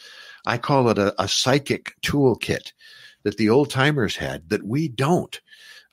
I call it a, a psychic toolkit that the old timers had that we don't.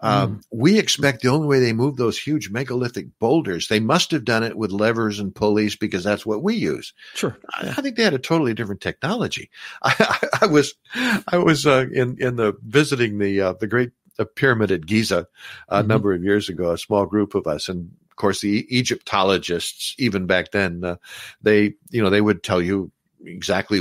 Um, mm. We expect the only way they move those huge megalithic boulders, they must have done it with levers and pulleys because that's what we use. Sure, I, I think they had a totally different technology. I, I, I was, I was uh, in in the visiting the uh, the Great Pyramid at Giza a mm-hmm. number of years ago. A small group of us, and of course the Egyptologists, even back then, uh, they you know they would tell you exactly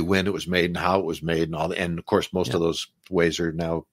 when it was made and how it was made and all. And of course, most yeah. of those ways are now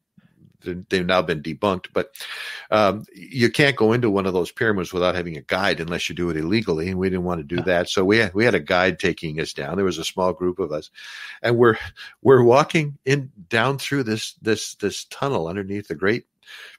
they've now been debunked. But um, you can't go into one of those pyramids without having a guide unless you do it illegally, and we didn't want to do that. So we had, we had a guide taking us down. There was a small group of us, and we're we're walking in down through this this this tunnel underneath the Great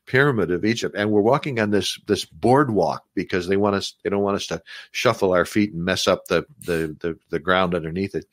pyramid of Egypt, and we're walking on this this boardwalk because they want us they don't want us to shuffle our feet and mess up the the the, the ground underneath it.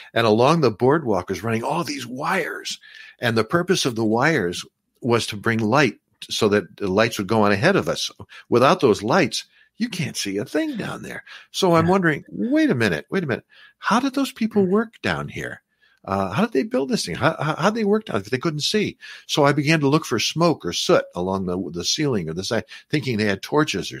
And along the boardwalk is running all these wires, and the purpose of the wires was to bring light so that the lights would go on ahead of us. Without those lights, you can't see a thing down there. So I'm wondering, wait a minute, wait a minute. How did those people work down here? Uh, how did they build this thing? How, how, did they work down if they couldn't see? So I began to look for smoke or soot along the, the ceiling or the side, thinking they had torches or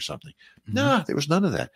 something. Mm-hmm. No, there was none of that.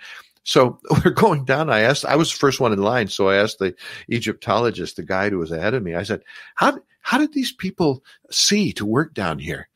So we're going down. I asked, I was the first one in line. So I asked the Egyptologist, the guide who was ahead of me, I said, how, how did these people see to work down here?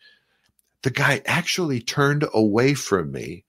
The guy actually turned away from me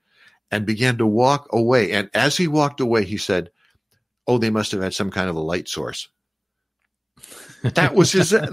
and began to walk away. And as he walked away, he said, Oh, they must have had some kind of a light source. That was his.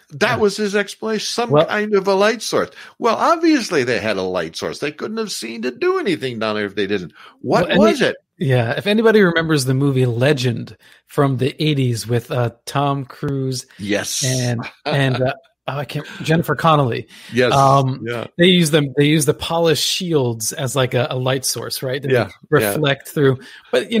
That was his explanation. Some well, kind of a light source. Well, obviously they had a light source. They couldn't have seen to do anything down there if they didn't. What well, was it? Yeah, if anybody remembers the movie Legend from the '80s with uh, Tom Cruise, yes, and and uh, oh, I can't Jennifer Connelly, yes, um, yeah, they use them. They use the polished shields as like a, a light source, right? That yeah, reflect yeah. through. But you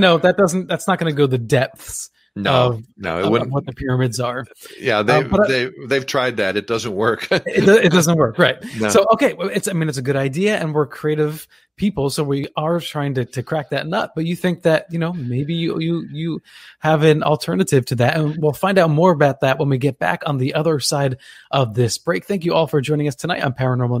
know that doesn't. That's not going to go the depths no, of, no, it wouldn't. what the pyramids are. Yeah, they uh, they they've tried that. It doesn't work. it, it, doesn't work, right? No. So okay, it's I mean it's a good idea, and we're creative people. So we are trying to, to crack that nut. But you think that, you know, maybe you, you, you have an alternative to that. And we'll find out more about that when we get back on the other side of this break. Thank you all for joining us tonight on Paranormal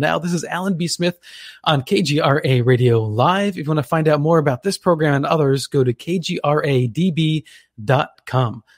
Now. This is Alan B. Smith on KGRA Radio Live. If you want to find out more about this program and others, go to kgradb.com.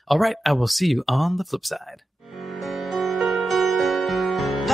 All right. I will see you on the flip side.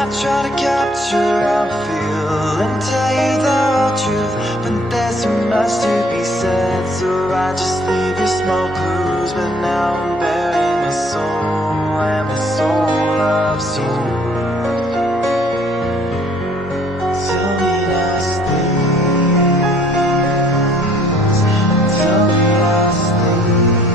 I try to capture how I feel and tell you the whole truth, but there's too much to be said, so I just leave you small clues. But now I'm bearing my soul and my soul of souls.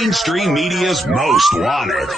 Mainstream media's most wanted.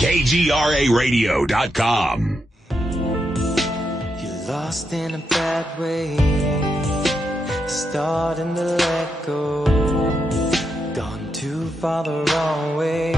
KGRARadio.com. You're lost in a bad way, starting to let go. Gone too far the wrong way,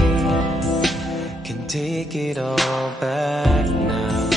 can take it all back now.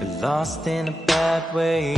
You're lost in a bad way,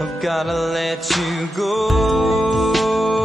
I've gotta let you go.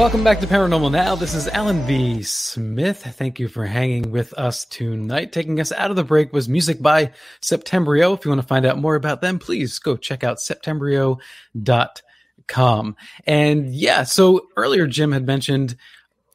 Welcome back to Paranormal Now. This is Alan B. Smith. Thank you for hanging with us tonight. Taking us out of the break was music by Septembrio. If you want to find out more about them, please go check out septembrio.com. And yeah, so earlier Jim had mentioned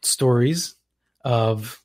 stories of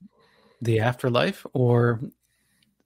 the afterlife or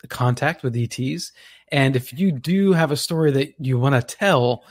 contact with ETs. And if you do have a story that you want to tell,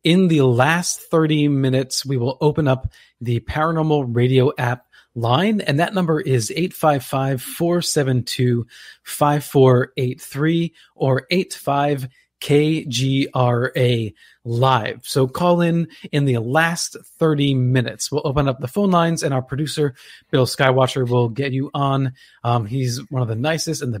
in the last 30 minutes, we will open up the Paranormal Radio app line, and that number is 855 472 5483 or 85 KGRA live. So call in in the last 30 minutes. We'll open up the phone lines and our producer, Bill Skywatcher, will get you on. Um, he's one of the nicest and the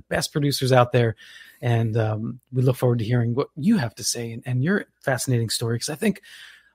best producers out there. And um, we look forward to hearing what you have to say and, and your fascinating story. Because I think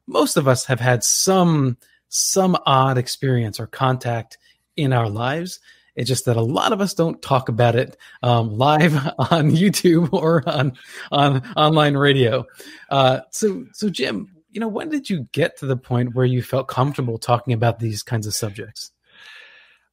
most of us have had some some odd experience or contact in our lives. It's just that a lot of us don't talk about it um, live on YouTube or on on online radio. Uh, so, so Jim, you know, when did you get to the point where you felt comfortable talking about these kinds of subjects?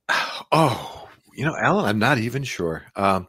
Oh, you know, Alan, I'm not even sure. Um,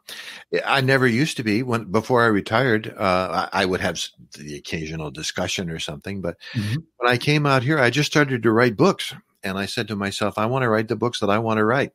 I never used to be. When before I retired, uh, I, I would have the occasional discussion or something. But Mhm. when I came out here, I just started to write books, and I said to myself, I want to write the books that I want to write,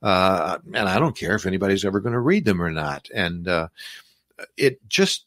uh, and I don't care if anybody's ever going to read them or not. And uh, it just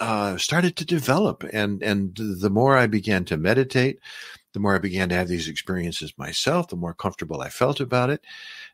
uh, started to develop, and and the more I began to meditate, the more I began to have these experiences myself, the more comfortable I felt about it.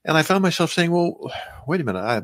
And I found myself saying, well, wait a minute. I,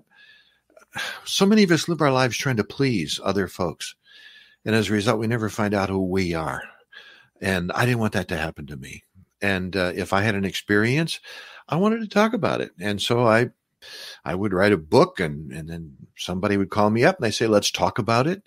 so many of us live our lives trying to please other folks. And as a result, we never find out who we are. And I didn't want that to happen to me. And uh, if I had an experience, I wanted to talk about it. And so I, I would write a book and, and then somebody would call me up and they say, let's talk about it.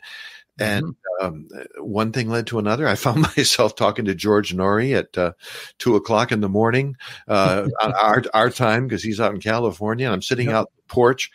And um, one thing led to another. I found myself talking to George Noory at uh, two o'clock in the morning, uh, our our time because he's out in California. And I'm sitting Yep. out the porch,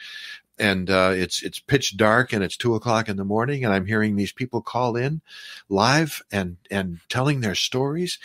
and uh, it's it's pitch dark, and it's two o'clock in the morning, and I'm hearing these people call in live and and telling their stories.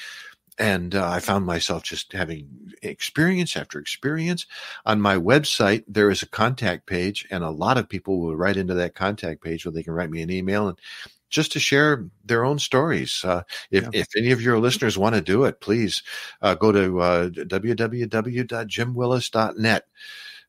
And uh, I found myself just having experience after experience. On my website, there is a contact page, and a lot of people will write into that contact page where they can write me an email and just to share their own stories. Uh, if, Yeah. if any of your listeners want to do it, please uh, go to uh, www.jimwillis.net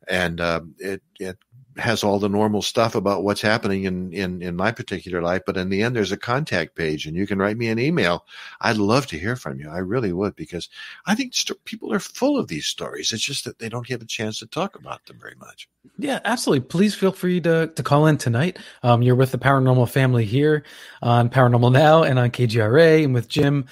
and uh, it, it has all the normal stuff about what's happening in, in, in my particular life. But in the end, there's a contact page and you can write me an email. I'd love to hear from you. I really would because I think st- people are full of these stories. It's just that they don't get a chance to talk about them very much. Yeah, absolutely. Please feel free to, to call in tonight. Um, you're with the Paranormal family here on Paranormal Now and on KGRA and with Jim.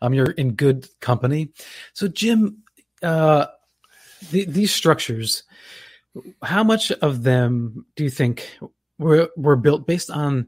Um, you're in good company. So, Jim, uh, the, these structures, how much of them do you think were were built based on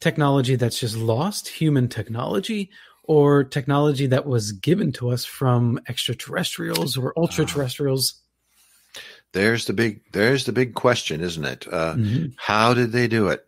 technology that's just lost, human technology, or technology that was given to us from extraterrestrials or ultra terrestrials? There's the big there's the big question, isn't it? Uh, mm-hmm. How did they do it?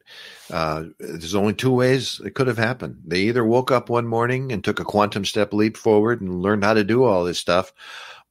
Uh, there's only two ways it could have happened. They either woke up one morning and took a quantum step leap forward and learned how to do all this stuff,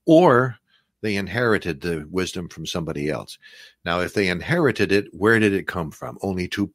or they inherited the wisdom from somebody else. Now, if they inherited it, where did it come from? Only two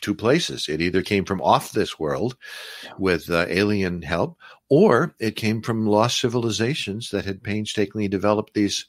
two places. It either came from off this world with uh, alien help, or it came from lost civilizations that had painstakingly developed these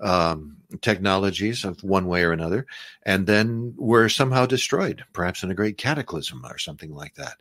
um, technologies of one way or another, and then were somehow destroyed, perhaps in a great cataclysm or something like that.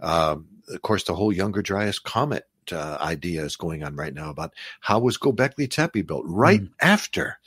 Um, of course, the whole Younger Dryas comet uh, idea is going on right now about how was Gobekli Tepe built right mm. after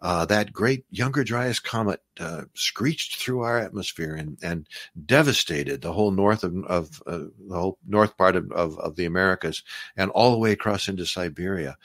uh, that great Younger Dryas comet uh, screeched through our atmosphere and, and devastated the whole north of, of uh, the whole north part of, of, of, the Americas and all the way across into Siberia.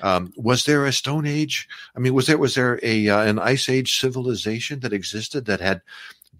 Um, was there a Stone Age? I mean, was there was there a uh, an Ice Age civilization that existed that had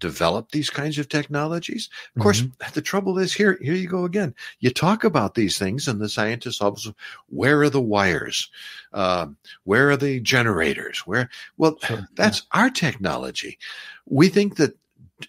develop these kinds of technologies. Of course, mm-hmm. the trouble is here, here you go again. You talk about these things and the scientists always, where are the wires? Uh, where are the generators? Where, well, sure. that's yeah. our technology. We think that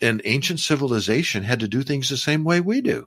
an ancient civilization had to do things the same way we do.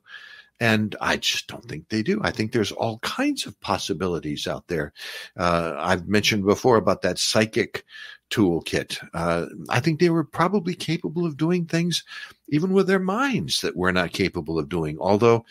And I just don't think they do. I think there's all kinds of possibilities out there. Uh, I've mentioned before about that psychic toolkit. Uh, I think they were probably capable of doing things even with their minds that we're not capable of doing. Although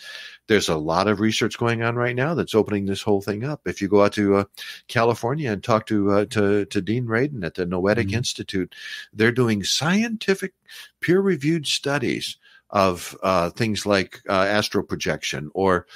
there's a lot of research going on right now that's opening this whole thing up. If you go out to uh, California and talk to, uh, to, to Dean Radin at the Noetic mm-hmm. Institute, they're doing scientific, peer-reviewed studies of uh, things like uh, astral projection or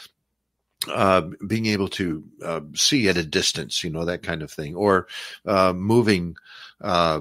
uh, being able to uh, see at a distance, you know, that kind of thing, or uh, moving uh,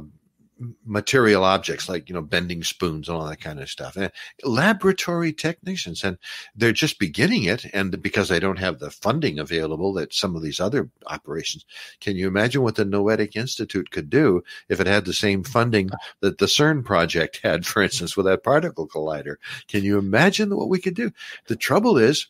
material objects like you know bending spoons and all that kind of stuff. And laboratory technicians and they're just beginning it. And because they don't have the funding available that some of these other operations can you imagine what the noetic institute could do if it had the same funding that the cern project had for instance with that particle collider? Can you imagine what we could do? The trouble is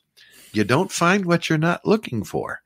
you don't find what you're not looking for.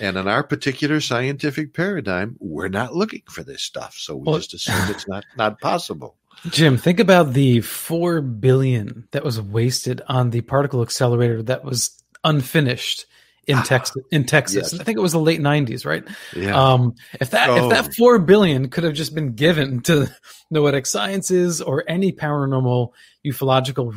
And in our particular scientific paradigm, we're not looking for this stuff. So we well, just assume it's not, not possible. Jim, think about the four billion that was wasted on the particle accelerator that was unfinished in Texas. In Texas, yes. I think it was the late '90s, right? Yeah. Um, if that oh. if that oh. four billion could have just been given to noetic sciences or any paranormal ufological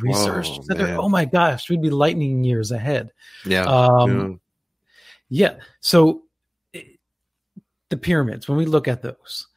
research, oh, oh my gosh, we'd be lightning years ahead. Yeah. Um, yeah. So the pyramids, when we look at those,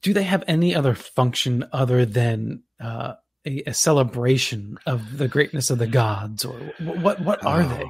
do they have any other function other than uh, a, a, celebration of the greatness of the gods, or what? What are oh. they?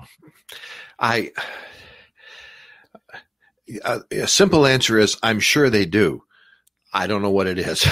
I a, a simple answer is I'm sure they do. I don't know what it is.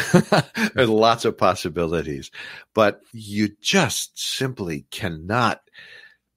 There's lots of possibilities, but you just simply cannot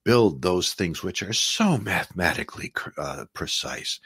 build those things which are so mathematically uh, precise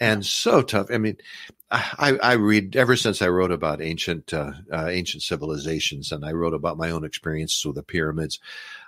and so tough. I mean, I, I, read ever since I wrote about ancient uh, uh, ancient civilizations, and I wrote about my own experiences with the pyramids.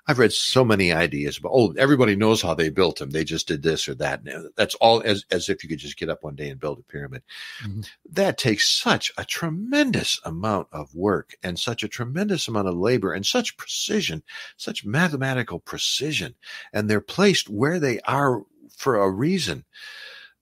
I've read so many ideas about oh, everybody knows how they built them. They just did this or that. That's all as as if you could just get up one day and build a pyramid. Mm-hmm. That takes such a tremendous amount of work and such a tremendous amount of labor and such precision, such mathematical precision, and they're placed where they are for a reason.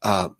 Uh,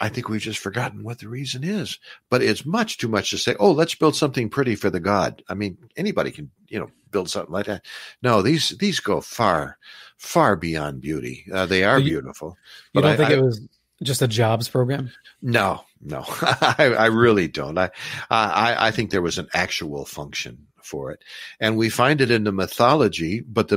I think we've just forgotten what the reason is. But it's much too much to say, oh, let's build something pretty for the god. I mean, anybody can, you know, build something like that. No, these these go far, far beyond beauty. Uh, they are you, beautiful. You don't I, think I, it was just a jobs program? No, no, I, I really don't. I, I, I think there was an actual function for it, and we find it in the mythology, but the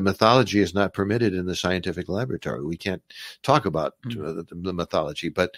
mythology is not permitted in the scientific laboratory. We can't talk about Mm. uh, the, the mythology, but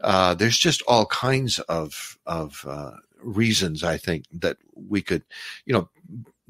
uh, there's just all kinds of of uh, reasons. I think that we could, you know.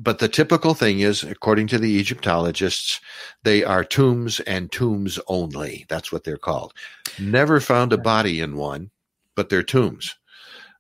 But the typical thing is, according to the Egyptologists, they are tombs and tombs only. That's what they're called. Never found a body in one, but they're tombs.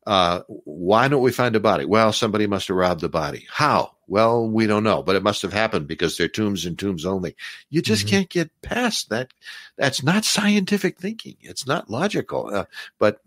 Uh, why don't we find a body? Well, somebody must have robbed the body. How? Well, we don't know, but it must have happened because they're tombs and tombs only. You just Mhm. can't get past that. That's not scientific thinking. It's not logical. Uh, but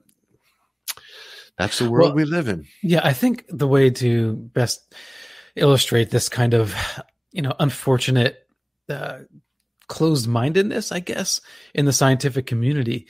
that's the world Well, we live in. Yeah, I think the way to best illustrate this kind of, you know, unfortunate uh, closed-mindedness, I guess, in the scientific community,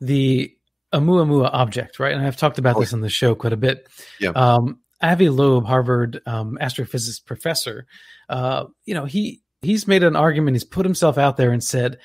the Oumuamua object, right? And I've talked about Oh, this on the show quite a bit. Yeah. Um, Avi Loeb, Harvard um, astrophysics professor, uh, you know, he he's made an argument. He's put himself out there and said,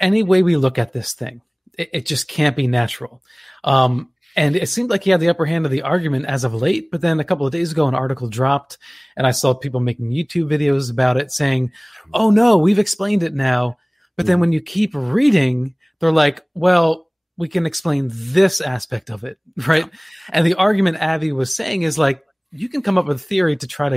any way we look at this thing, it, it just can't be natural. Um, and it seemed like he had the upper hand of the argument as of late. But then a couple of days ago, an article dropped, and I saw people making YouTube videos about it saying, oh no, we've explained it now. But then hmm. when you keep reading, they're like, well, we can explain this aspect of it, right? And the argument Avi was saying is like, you can come up with a theory to try to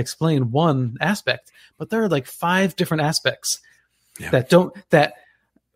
explain one aspect, but there are like five different aspects Yeah. that don't that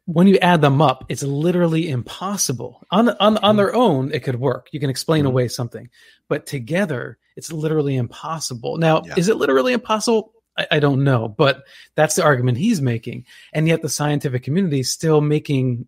when you add them up, it's literally impossible. On on on their own, it could work. You can explain Mhm. away something, but together, it's literally impossible. Now, Yeah. is it literally impossible? I, I don't know, but that's the argument he's making, and yet the scientific community is still making,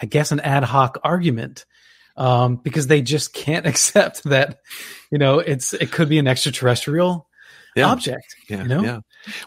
I guess, an ad hoc argument. Um, because they just can't accept that, you know, it's it could be an extraterrestrial Yeah. object. Yeah, you know? yeah.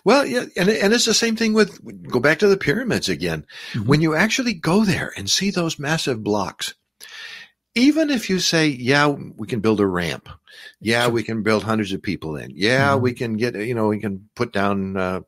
Well, yeah, and and it's the same thing with go back to the pyramids again. Mhm. When you actually go there and see those massive blocks, even if you say, "Yeah, we can build a ramp," yeah, we can build hundreds of people in, yeah, Mhm. we can get, you know, we can put down uh,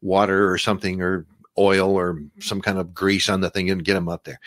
water or something or oil or some kind of grease on the thing and get them up there.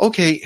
Okay.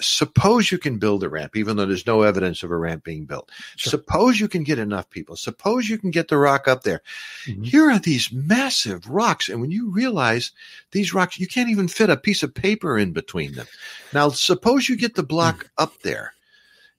Suppose you can build a ramp, even though there's no evidence of a ramp being built. Sure. Suppose you can get enough people. Suppose you can get the rock up there. Mhm. Here are these massive rocks. And when you realize these rocks, you can't even fit a piece of paper in between them. Now, suppose you get the block up there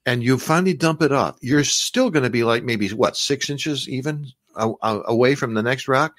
and you finally dump it off. You're still going to be like maybe what, six inches even away from the next rock.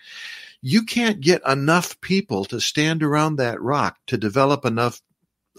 You can't get enough people to stand around that rock to develop enough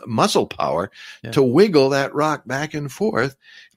muscle power Yeah. to wiggle that rock back and forth.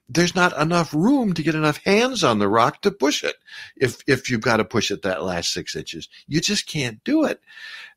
There's not enough room to get enough hands on the rock to push it. If if you've got to push it that last six inches, you just can't do it.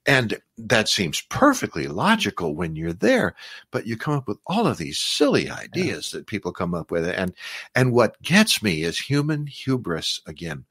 And that seems perfectly logical when you're there, but you come up with all of these silly ideas that people come up with. And and what gets me is human hubris again.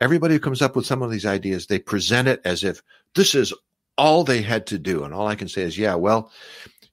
Everybody who comes up with some of these ideas, they present it as if this is all they had to do. And all I can say is, yeah, well,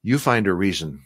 you find a reason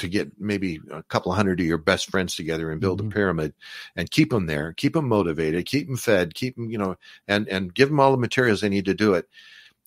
to get maybe a couple hundred of your best friends together and build Mhm. a pyramid and keep them there, keep them motivated, keep them fed, keep them, you know, and, and give them all the materials they need to do it.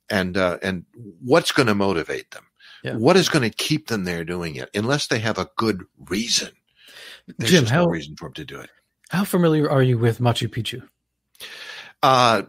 And, uh, and what's going to motivate them? Yeah. What is going to keep them there doing it? Unless they have a good reason. There's Jim, how no reason for them to do it. how familiar are you with Machu Picchu? Uh,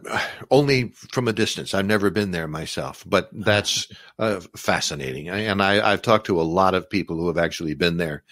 only from a distance. I've never been there myself, but that's uh, fascinating. And I, I've talked to a lot of people who have actually been there,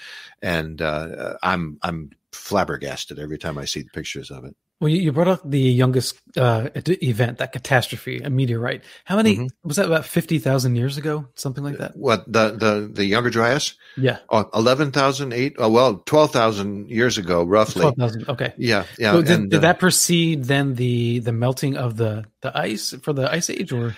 and uh, I'm I'm flabbergasted every time I see the pictures of it. Well, you, brought up the youngest uh, event, that catastrophe, a meteorite. How many Mhm. was that? About fifty thousand years ago, something like that. What the the the Younger Dryas? Yeah, Oh, eleven thousand eight. Oh, well, twelve thousand years ago, roughly. twelve thousand. Okay. Yeah, yeah. so did, and, did uh, that precede then the the melting of the the ice for the ice age, or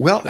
Well,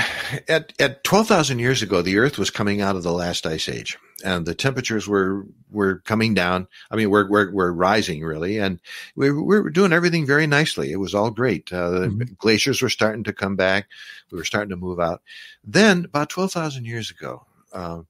at at twelve thousand years ago, the Earth was coming out of the last ice age, and the temperatures were were coming down. I mean, we're we're, we're rising really, and we, we were doing everything very nicely. It was all great. Uh, the Mhm. glaciers were starting to come back. We were starting to move out. Then, about twelve thousand years ago, um,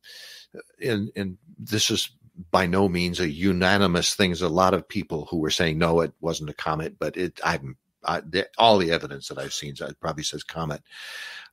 and and this is by no means a unanimous thing. There's a lot of people who were saying no, it wasn't a comet, but it. I'm I, the, all the evidence that I've seen so probably says comet.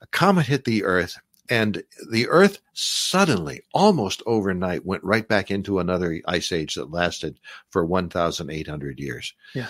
A comet hit the Earth and the Earth suddenly, almost overnight, went right back into another ice age that lasted for 1,800 years. Yeah.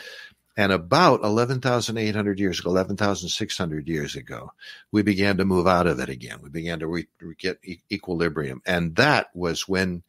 And about 11,800 years ago, 11,600 years ago, we began to move out of it again. We began to re- re- get e- equilibrium. And that was when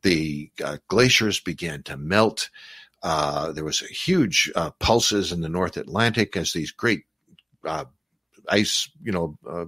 the uh, glaciers began to melt. Uh, there was huge uh, pulses in the North Atlantic as these great uh, ice, you know, uh,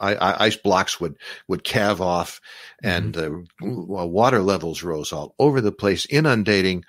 ice blocks would would calve off, and mm-hmm. uh, water levels rose all over the place, inundating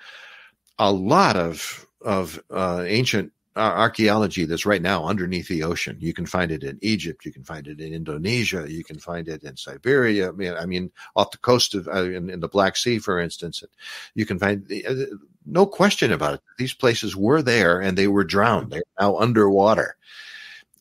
a lot of of uh, ancient archaeology that's right now underneath the ocean. You can find it in Egypt, you can find it in Indonesia, you can find it in Siberia. I mean, I mean off the coast of uh, in, in, the Black Sea, for instance, you can find uh, no question about it. These places were there and they were drowned. They're now underwater.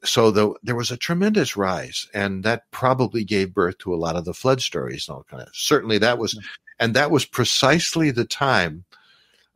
So the, there was a tremendous rise, and that probably gave birth to a lot of the flood stories and all kind of. Certainly, that was, and that was precisely the time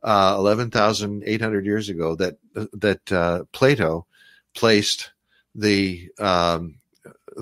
uh, 11,800 years ago that that uh, Plato placed the um,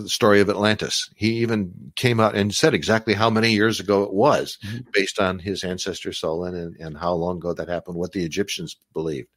story of Atlantis. He even came out and said exactly how many years ago it was, mm-hmm. based on his ancestor Solon and, and how long ago that happened, what the Egyptians believed.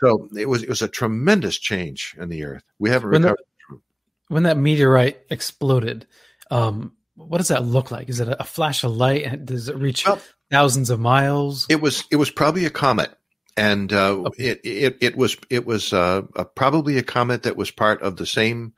So it was it was a tremendous change in the earth. We haven't when recovered. The, when that meteorite exploded, um, what does that look like? Is it a, flash of light? Does it reach well, thousands of miles? It was it was probably a comet, and uh, it, it it was it was uh, a, probably a comet that was part of the same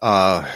uh,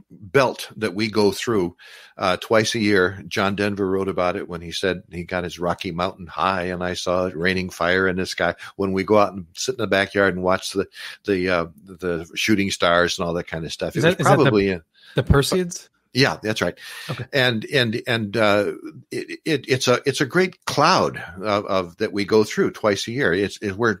belt that we go through uh, twice a year. John Denver wrote about it when he said he got his Rocky Mountain high, and I saw it raining fire in the sky. When we go out and sit in the backyard and watch the the uh, the shooting stars and all that kind of stuff, is it that, was probably the, the Perseids. Yeah, that's right. Okay. And and and uh, it, it, it's a it's a great cloud of, of, that we go through twice a year. It's it, we're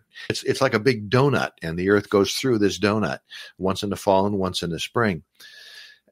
it's it's like a big donut, and the Earth goes through this donut once in the fall and once in the spring.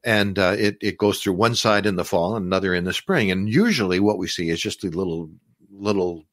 And uh, it it goes through one side in the fall and another in the spring. And usually, what we see is just the little little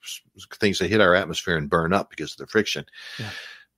things that hit our atmosphere and burn up because of the friction. Yeah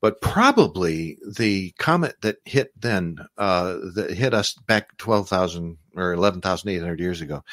but probably the comet that hit then uh, that hit us back 12,000 or 11,800 years ago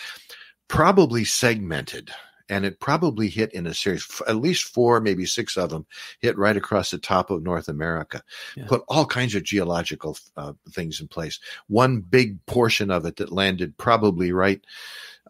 probably segmented and it probably hit in a series at least four maybe six of them hit right across the top of north america yeah. put all kinds of geological uh, things in place one big portion of it that landed probably right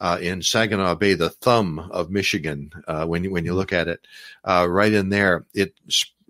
uh, in Saginaw Bay, the thumb of Michigan, uh, when you when you mm-hmm. look at it, uh, right in there, it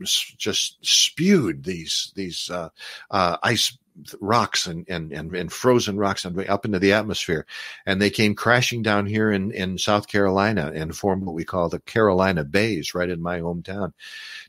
just spewed these these uh, uh, ice rocks and, and, and, and, frozen rocks up into the atmosphere. And they came crashing down here in, in South Carolina and formed what we call the Carolina Bays right in my hometown.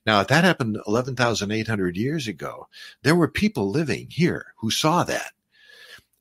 Now, if that happened 11,800 years ago, there were people living here who saw that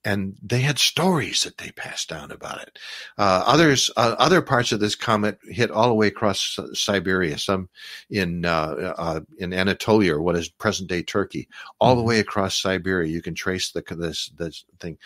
and they had stories that they passed down about it. Uh, others, uh, other parts of this comet hit all the way across Siberia, some in uh, uh, in Anatolia, or what is present day Turkey, all mm-hmm. the way across Siberia. You can trace the this this thing,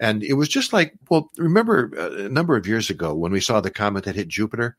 and it was just like well, remember uh, a number of years ago when we saw the comet that hit Jupiter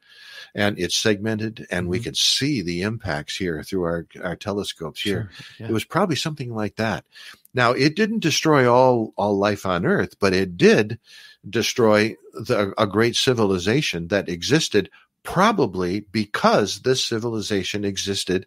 and it segmented and mm-hmm. we could see the impacts here through our, our telescopes here. Sure. Yeah. It was probably something like that. Now it didn't destroy all, all life on earth, but it did destroy the, a great civilization that existed probably because this civilization existed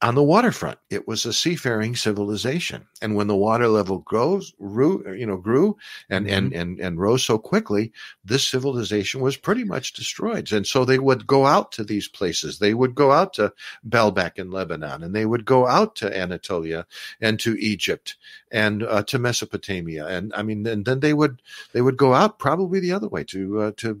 on the waterfront. It was a seafaring civilization, and when the water level grows, grew, you know, grew and mm-hmm. and and and rose so quickly, this civilization was pretty much destroyed. And so they would go out to these places. They would go out to Baalbek in Lebanon, and they would go out to Anatolia and to Egypt and uh, to Mesopotamia, and I mean, and then they would they would go out probably the other way to uh, to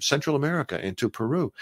Central America and to Peru,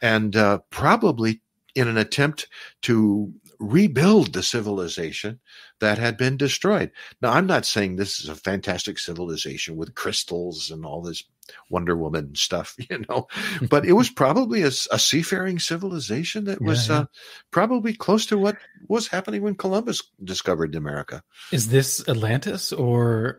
and uh, probably in an attempt to rebuild the civilization that had been destroyed. Now, I'm not saying this is a fantastic civilization with crystals and all this Wonder Woman stuff, you know, but it was probably a, a seafaring civilization that was yeah. Uh, probably close to what was happening when Columbus discovered America. Is this Atlantis or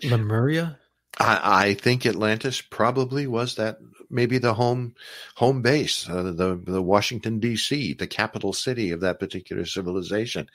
Lemuria? I, I think Atlantis probably was that maybe the home home base, uh, the the Washington D.C., the capital city of that particular civilization.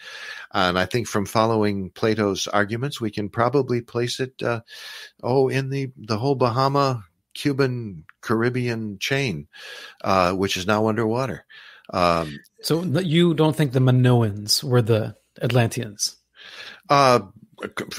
And I think from following Plato's arguments, we can probably place it, uh, oh, in the the whole Bahama, Cuban, Caribbean chain, uh, which is now underwater. Um, So you don't think the Minoans were the Atlanteans?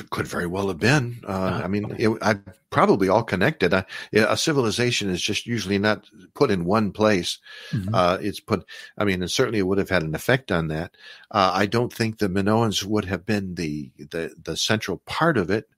Could very well have been. Uh, Ah, I mean, it, I probably all connected. I, a civilization is just usually not put in one place. Mhm. Uh, it's put. I mean, and certainly it would have had an effect on that. Uh, I don't think the Minoans would have been the the the central part of it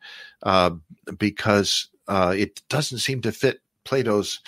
uh, because uh, it doesn't seem to fit Plato's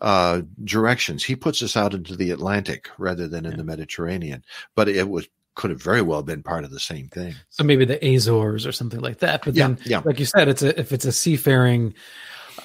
uh, directions. He puts us out into the Atlantic rather than in Yeah. the Mediterranean. But it was could have very well been part of the same thing. So maybe the Azores or something like that. But Yeah, then, yeah. like you said, it's a if it's a seafaring,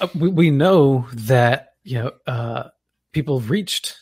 uh, we, we know that you know uh, people reached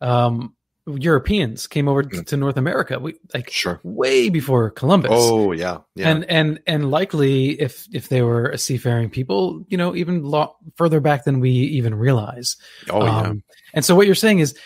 um, Europeans came over to, to North America. We like Sure. way before Columbus. Oh yeah, yeah. And and and likely, if if they were a seafaring people, you know, even lo- further back than we even realize. oh yeah. Um, and so what you're saying is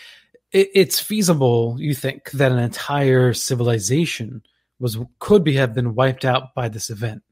it, it's feasible, you think, that an entire civilization was could be have been wiped out by this event.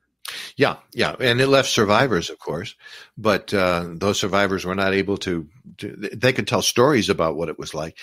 Yeah, yeah, and it left survivors, of course, but uh, those survivors were not able to, to. They could tell stories about what it was like.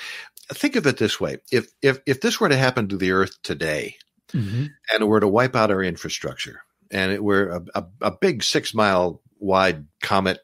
Think of it this way: if if if this were to happen to the Earth today, and it were to wipe out our infrastructure, and it were a, a, a big six mile wide comet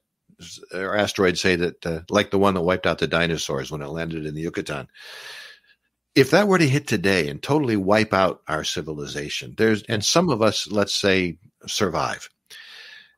or asteroid, say that uh, like the one that wiped out the dinosaurs when it landed in the Yucatan. If that were to hit today and totally wipe out our civilization, there's and some of us, let's say, survive.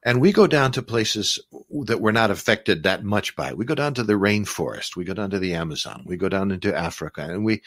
And we go down to places that we're not affected that much by. it. We go down to the rainforest. We go down to the Amazon. We go down into Africa, and we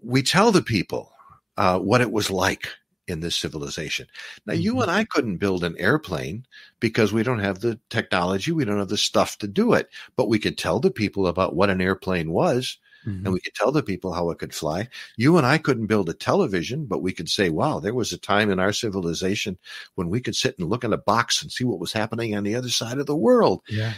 we tell the people uh, what it was like in this civilization. Now, you Mhm. and I couldn't build an airplane because we don't have the technology. We don't have the stuff to do it. But we could tell the people about what an airplane was Mhm. and we could tell the people how it could fly. You and I couldn't build a television, but we could say, wow, there was a time in our civilization when we could sit and look in a box and see what was happening on the other side of the world. Yeah,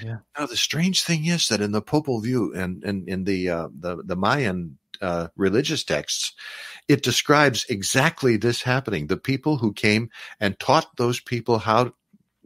yeah. Now, the strange thing is that in the Popol Vuh and, and in the, uh, the, the Mayan uh, religious texts, it describes exactly this happening. The people who came and taught those people how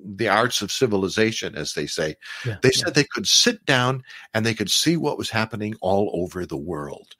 the arts of civilization, as they say, yeah they yeah. said they could sit down and they could see what was happening all over the world.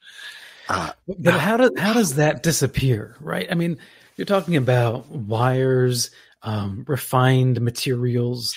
Uh, But how does how does that disappear? Right. I mean, you're talking about wires, um, refined materials.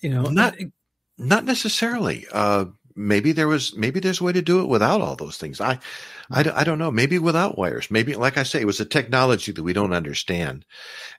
You know, Not- not necessarily. Uh, maybe there was, maybe there's a way to do it without all those things. I, I, don't- I don't know. Maybe without wires. Maybe, like I say, it was a technology that we don't understand.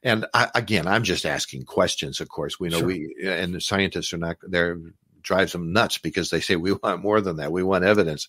And I, again, I'm just asking questions. Of course, we know Sure. we and the scientists are not there. Drives them nuts because they say we want more than that. We want evidence.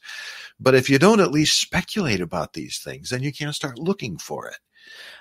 But if you don't at least speculate about these things, then you can't start looking for it.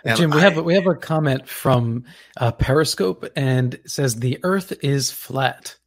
And Jim, we I- have we have a comment from uh, Periscope and says the Earth is flat.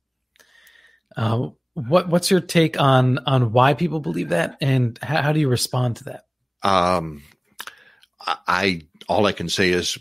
Uh, what what's your take on on why people believe that, and how, how do you respond to that? Um, I, all I can say is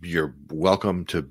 you're welcome to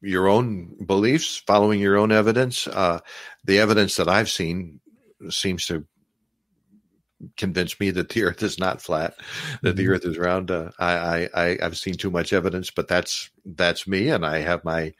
your own beliefs, following your own evidence. Uh, the evidence that I've seen seems to convince me that the Earth is not flat, that the Mhm. Earth is round. Uh, I, I, I I've seen too much evidence, but that's that's me, and I have my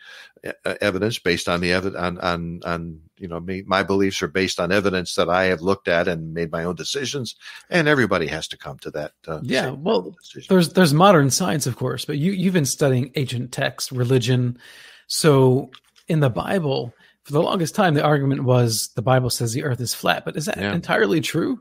evidence based on the evidence on on on you know me. My beliefs are based on evidence that I have looked at and made my own decisions, and everybody has to come to that. Uh, Yeah, well, decision. There's there's modern science, of course, but you you've been studying ancient texts, religion. So in the Bible, for the longest time, the argument was the Bible says the Earth is flat. But is that Yeah. entirely true?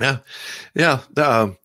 Yeah, yeah. Um,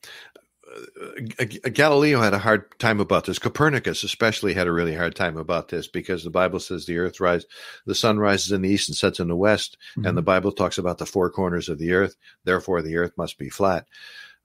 Galileo had a hard time about this. Copernicus, especially, had a really hard time about this because the Bible says the Earth rises, the sun rises in the east and sets in the west, and the Bible talks about the four corners of the Earth. Therefore, the Earth must be flat,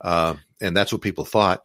uh, and that's what people thought.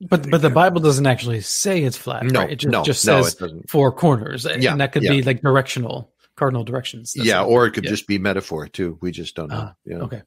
But but the Bible doesn't actually say it's flat. No, right? It just, no, just no, says it four corners, Yeah, and that could yeah. be like directional, cardinal directions. That's yeah, or it could yeah. just be metaphor too. We just don't know. Ah, know? okay.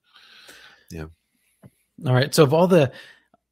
Yeah. All right. So of all the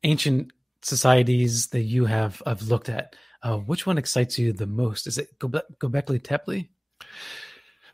ancient societies that you have have looked at, uh, which one excites you the most? Is it Gobekli Tepe?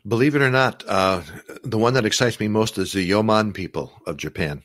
Believe it or not, uh, the one that excites me most is the Jomon people of Japan.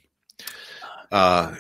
Uh,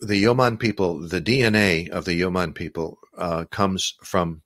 the Jomon people, the DNA of the Jomon people uh, comes from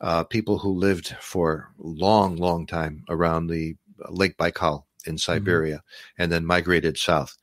uh, people who lived for long, long time around the Lake Baikal in Siberia and then migrated south.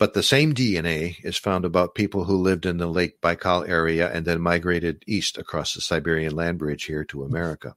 But the same DNA is found about people who lived in the Lake Baikal area and then migrated east across the Siberian land bridge here to America.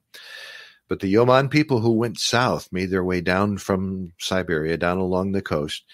But the Jomon people who went south made their way down from Siberia, down along the coast,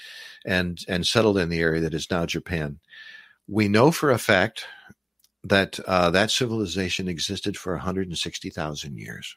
and, and settled in the area that is now Japan. We know for a fact that uh, that civilization existed for 160,000 years.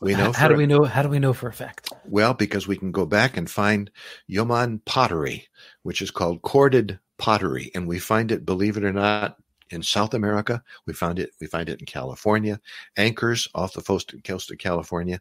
We know. How, do we know? How do we know for a fact? Well, because we can go back and find Jomon pottery, which is called corded pottery, and we find it, believe it or not, in South America. We found it. We find it in California, anchors off the coast, coast of California,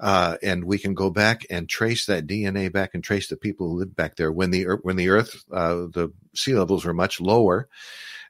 uh, and we can go back and trace that DNA back and trace the people who lived back there when the when the Earth, uh, the sea levels were much lower,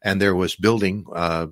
and there was building. Uh,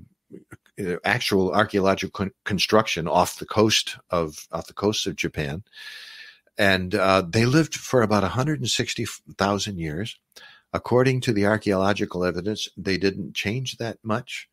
actual archaeological con- construction off the coast of off the coast of Japan, and uh, they lived for about 160,000 years. According to the archaeological evidence, they didn't change that much.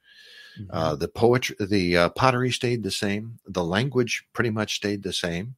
Mm-hmm. Uh, the poetry, the uh, pottery stayed the same. The language pretty much stayed the same.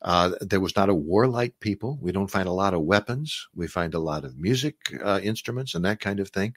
Uh, there was not a warlike people. We don't find a lot of weapons. We find a lot of music uh, instruments and that kind of thing.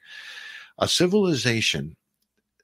A civilization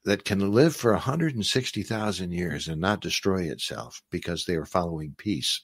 that can live for 160,000 years and not destroy itself because they are following peace.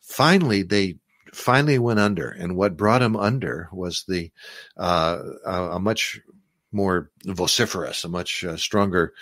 Finally, they finally went under, and what brought them under was the uh, a, much more vociferous, a much uh, stronger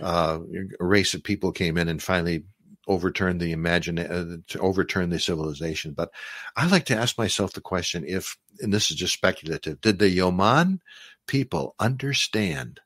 uh, race of people came in and finally overturned the imagine uh, to overturn the civilization. But I like to ask myself the question: if, and this is just speculative, did the Jomon people understand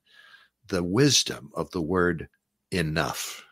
the wisdom of the word enough.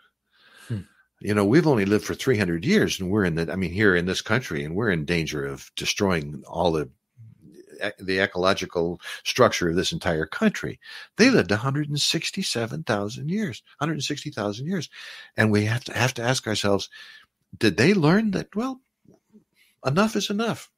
Hmm. You know, we've only lived for 300 years and we're in the, I mean, here in this country and we're in danger of destroying all the, the ecological structure of this entire country. They lived 167,000 years, 160,000 years. And we have to have to ask ourselves, did they learn that, well, enough is enough?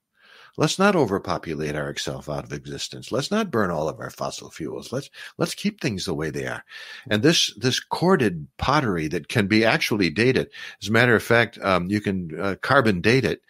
Let's not overpopulate ourselves out of existence. Let's not burn all of our fossil fuels. Let's let's keep things the way they are. And this this corded pottery that can be actually dated. As a matter of fact, um, you can uh, carbon date it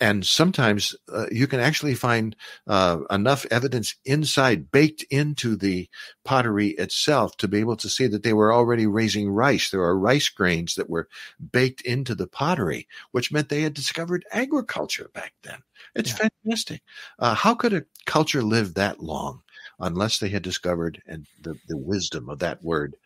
and sometimes uh, you can actually find uh, enough evidence inside baked into the pottery itself to be able to see that they were already raising rice there are rice grains that were baked into the pottery which meant they had discovered agriculture back then it's yeah. fantastic. Uh, how could a culture live that long unless they had discovered and the, the wisdom of that word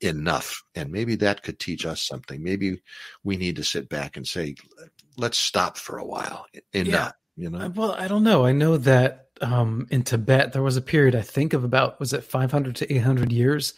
enough? And maybe that could teach us something. Maybe we need to sit back and say let's stop for a while. Enough yeah. you know? Well i don't know. I know that um, in tibet there was a period i think of about was it 500 to 800 years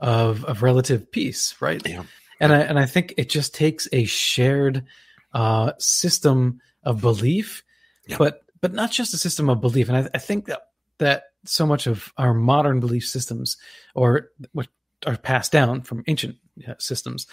of of relative peace right? Yeah. and i and i think it just takes a shared uh, system of belief yeah. but but not just a system of belief and I, I think that that so much of our modern belief systems or what are passed down from ancient systems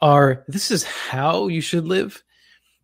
are this is how you should live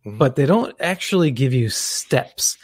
mm-hmm. but they don't actually give you steps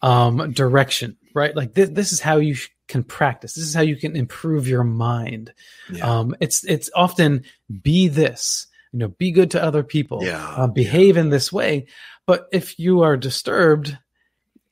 um direction right like this, this is how you sh- can practice this is how you can improve your mind yeah. um it's it's often be this you know be good to other people yeah. Uh, behave yeah. in this way but if you are disturbed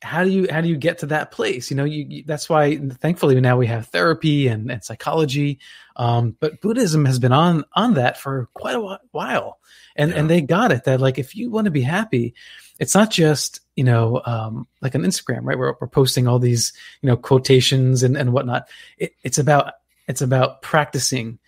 how do you how do you get to that place? You know you, you, that's why thankfully now we have therapy and, and psychology. Um, but buddhism has been on on that for quite a while. And yeah. and they got it that like if you want to be happy it's not just you know um, like on instagram right? Where we're posting all these you know quotations and and whatnot. It, it's about it's about practicing.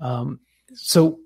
Um, so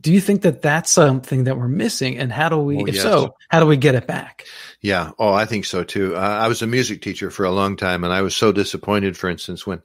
do you think that that's something that we're missing? And how do we oh, if yes. so how do we get it back? Yeah. Oh i think so too. Uh, i was a music teacher for a long time and i was so disappointed for instance when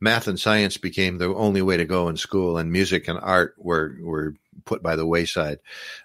math and science became the only way to go in school and music and art were were put by the wayside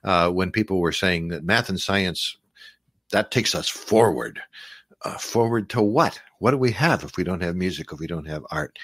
uh, when people were saying that math and science that takes us forward. Uh, forward to what what do we have if we don't have music, if we don't have art?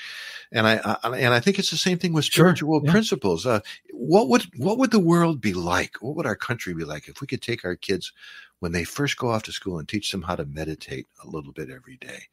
And I, I and I think it's the same thing with Sure, spiritual yeah. principles. Uh, what would what would the world be like? What would our country be like if we could take our kids when they first go off to school and teach them how to meditate a little bit every day?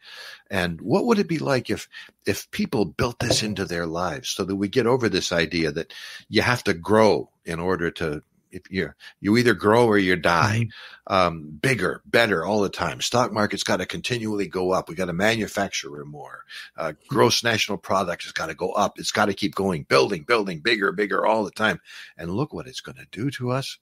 And what would it be like if if people built this into their lives so that we get over this idea that you have to grow in order to if you you either grow or you die um, bigger, better all the time. Stock market's got to continually go up. We got to manufacture more. Uh, gross national product has got to go up. It's got to keep going, building, building, bigger, bigger all the time. And look what it's going to do to us.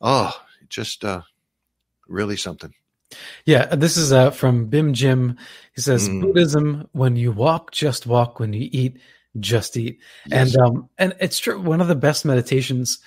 Oh, just uh, really something. Yeah, this is uh, from Bim Jim. He says Mm. Buddhism: when you walk, just walk; when you eat, just eat. Yes. And um, and it's true. One of the best meditations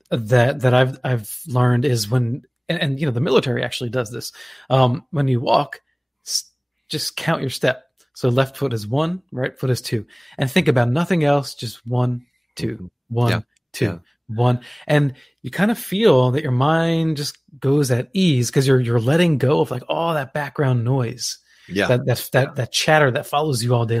that that I've I've learned is when and, and you know the military actually does this. Um, when you walk, s- just count your step. So left foot is one, right foot is two, and think about nothing else. Just one, two, Mhm. one, Yeah. two, Yeah. one, and you kind of feel that your mind just goes at ease because you're you're letting go of like all that background noise, yeah. that that that that chatter that follows you all day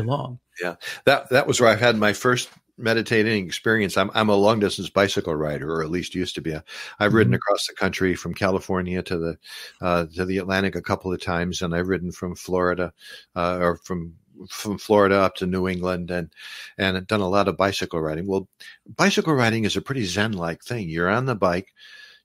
long. Yeah, that that was where I've had my first meditating experience. I'm I'm a long distance bicycle rider, or at least used to be. I've ridden Mhm. across the country from California to the uh, to the Atlantic a couple of times, and I've ridden from Florida uh, or from from Florida up to New England, and and done a lot of bicycle riding. Well, bicycle riding is a pretty zen like thing. You're on the bike.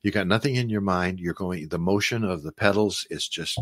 You got nothing in your mind. You're going. The motion of the pedals is just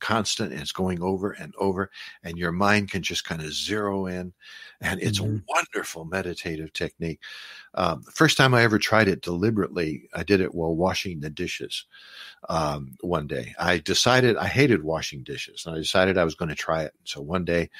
constant. And it's going over and over, and your mind can just kind of zero in and it's a Mhm. wonderful meditative technique. Um, the first time I ever tried it deliberately, I did it while washing the dishes. Um, one day, I decided I hated washing dishes, and I decided I was going to try it. So one day,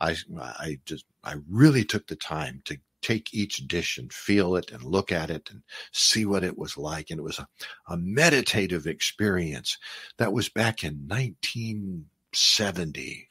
I I just I really took the time to take each dish and feel it and look at it and see what it was like, and it was a, a meditative experience. That was back in 1970.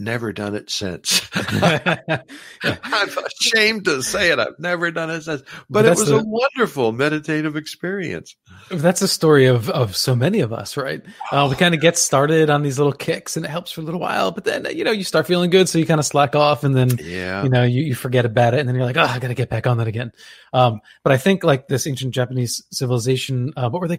Never done it since. I'm ashamed to say it. I've never done it since, but it was the- a wonderful meditative experience. That's the story of of so many of us, right? Uh, we kind of get started on these little kicks, and it helps for a little while, but then you know you start feeling good, so you kind of slack off, and then Yeah. you know you, you forget about it, and then you're like, oh, I got to get back on that again. Um, but I think like this ancient Japanese civilization, uh, what were they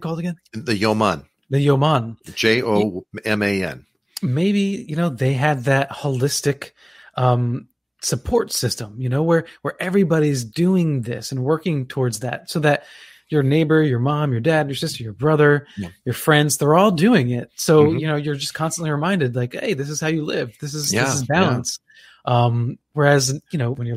called again? The Jomon, The Jomon. J O M A N. maybe you know they had that holistic um support system you know where where everybody's doing this and working towards that so that your neighbor your mom your dad your sister your brother Yeah. your friends they're all doing it so Mhm. you know you're just constantly reminded like hey this is how you live this is Yeah, this is yeah. balance um whereas you know when you're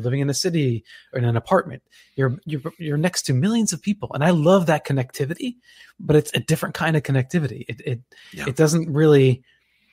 living in a city or in an apartment you're you're you're next to millions of people and i love that connectivity but it's a different kind of connectivity it it, Yeah. it doesn't really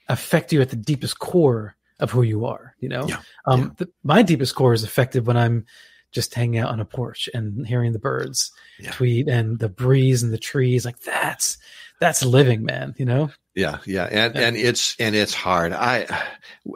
affect you at the deepest core of who you are you know Yeah, um yeah. The, my deepest core is affected when i'm just hanging out on a porch and hearing the birds Yeah. tweet and the breeze and the trees like that's that's living man you know Yeah, yeah, and and it's and it's hard. I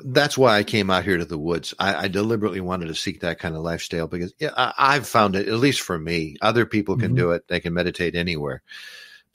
that's why I came out here to the woods. I, I deliberately wanted to seek that kind of lifestyle because yeah, I, I've found it. At least for me, other people can Mhm. do it. They can meditate anywhere,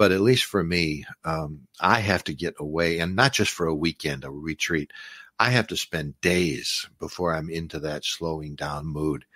but at least for me, um, I have to get away, and not just for a weekend, a retreat. I have to spend days before I'm into that slowing down mood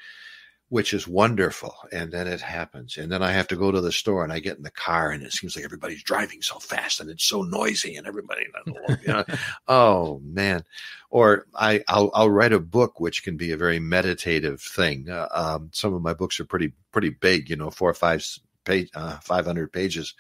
which is wonderful. And then it happens. And then I have to go to the store and I get in the car and it seems like everybody's driving so fast and it's so noisy and everybody, you know, oh man. Or I, I'll, I'll write a book, which can be a very meditative thing. Uh, um, some of my books are pretty, pretty big, you know, four or five page, uh, 500 pages.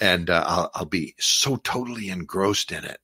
And uh, I'll, I'll be so totally engrossed in it.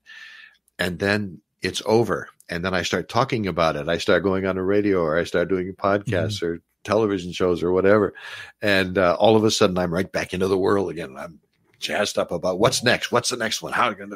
And then it's over. And then I start talking about it. I start going on the radio or I start doing podcasts or television shows or whatever. And uh, all of a sudden, I'm right back into the world again. I'm jazzed up about what's next. What's the next one? How? And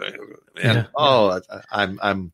Yeah. oh, I- I'm I'm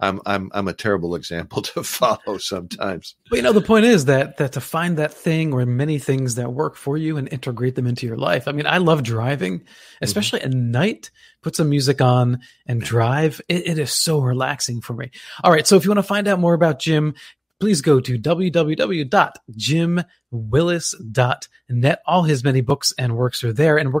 I'm I'm I'm a terrible example to follow sometimes. But you know, the point is that that to find that thing or many things that work for you and integrate them into your life. I mean, I love driving, mm-hmm. especially at night. Put some music on and drive. It, it is so relaxing for me. All right, so if you want to find out more about Jim, please go to www.jimwillis.net. All his many books and works are there, and we're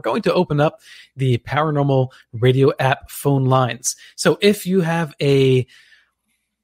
going to open up the Paranormal Radio app phone lines. So if you have a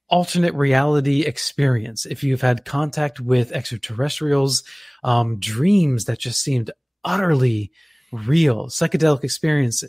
alternate reality experience, if you've had contact with extraterrestrials, um, dreams that just seemed utterly real, psychedelic experience,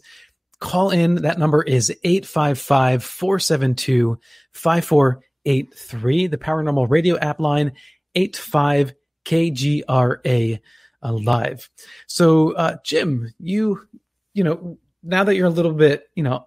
call in. That number is 855 472 5483. The Paranormal Radio app line 85 KGRA uh, live. So, uh, Jim, you, you know, now that you're a little bit, you know,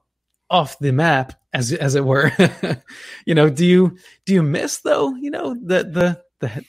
off the map, as as it were, you know, do you do you miss though, you know, the the the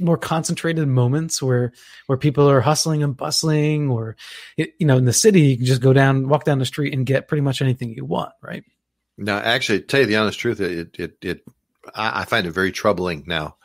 more concentrated moments where where people are hustling and bustling, or you know, in the city, you can just go down, walk down the street, and get pretty much anything you want, right? No, actually, tell you the honest truth, it it it I, find it very troubling now.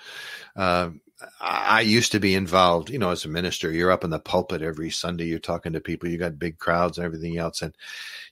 Uh, I used to be involved, you know, as a minister. You're up in the pulpit every Sunday. You're talking to people. You got big crowds and everything else, and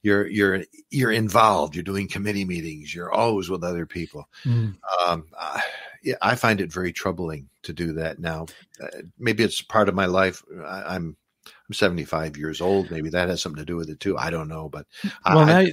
you're you're you're involved. You're doing committee meetings. You're always with other people. Mm. Um, I, yeah, I find it very troubling to do that now. Uh, maybe it's part of my life. I, am I'm 75 years old. Maybe that has something to do with it too. I don't know, but well, I, now,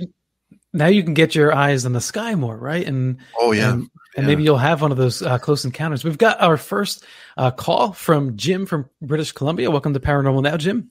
now you can get your eyes on the sky more, right? And oh yeah, and, and maybe you'll have one of those uh, close encounters. We've got our first uh, call from Jim from British Columbia. Welcome to Paranormal Now, Jim.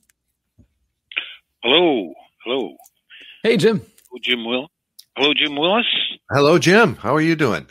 Hello, hello. Hey, Jim. Hello, Jim Will. Hello, Jim Willis. Hello, Jim. How are you doing?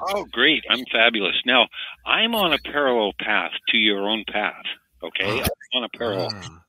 Oh, great. I'm fabulous. Now, I'm on a parallel path to your own path. Okay, I'm on a parallel. Ah.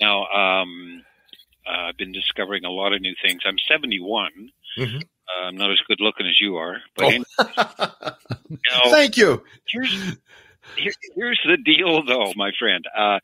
Now, um, uh, I've been discovering a lot of new things. I'm 71. Mm-hmm. Uh, I'm not as good looking as you are, but oh. now, thank you. Here's here, here's the deal, though, my friend. Uh,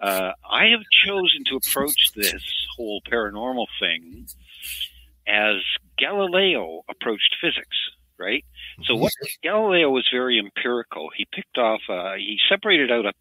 uh, I have chosen to approach this whole paranormal thing as Galileo approached physics. Right. So what mm-hmm. Galileo was very empirical. He picked off, uh, he separated out a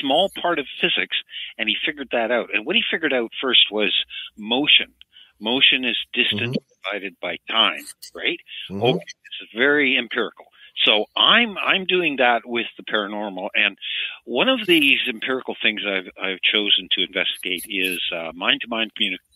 small part of physics, and he figured that out. And what he figured out first was motion. Motion is distance mm-hmm. divided by time, right? Mm-hmm. Okay, this is very empirical. So I'm I'm doing that with the paranormal, and one of these empirical things I've I've chosen to investigate is mind to mind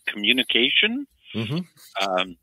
communication. Mm-hmm. Um,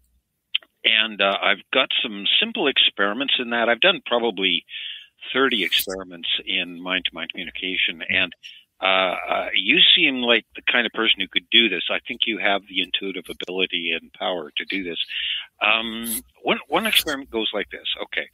and uh, I've got some simple experiments in that. I've done probably 30 experiments in mind to mind communication, and uh, uh, you seem like the kind of person who could do this. I think you have the intuitive ability and power to do this. Um, one, one experiment goes like this. Okay.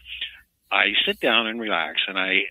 I sit down and relax and I,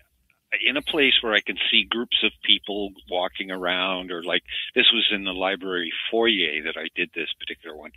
in a place where I can see groups of people walking around or like this was in the library foyer that I did this particular one.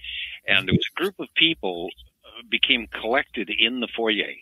And there was a group of people uh, became collected in the foyer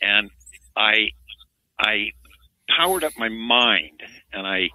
and I, I powered up my mind and I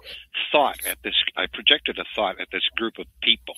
thought at this, I projected a thought at this group of people.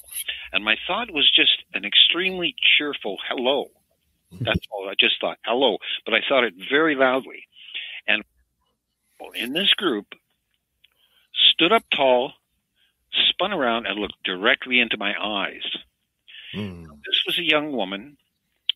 And my thought was just an extremely cheerful hello. That's all. I just thought hello, but I thought it very loudly. And in this group stood up tall, spun around and looked directly into my eyes. Mm. This was a young woman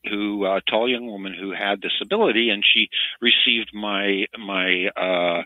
who, a uh, tall young woman who had this ability, and she received my my uh,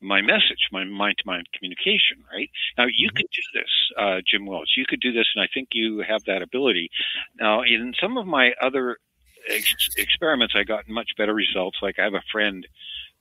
my message, my mind to mind communication, right? Now, you mm-hmm. could do this, uh, Jim Welch. You could do this, and I think you have that ability. Now, in some of my other ex- experiments, I got much better results. Like, I have a friend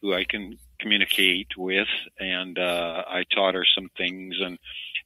who I can communicate with, and uh, I taught her some things, and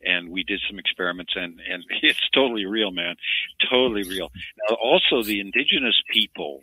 and we did some experiments, and and it's totally real, man, totally real. Now, also the indigenous people.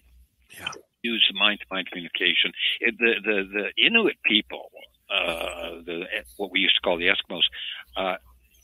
Yeah use mind-to-mind communication. It, the, the the Inuit people uh, the what we used to call the Eskimos, uh,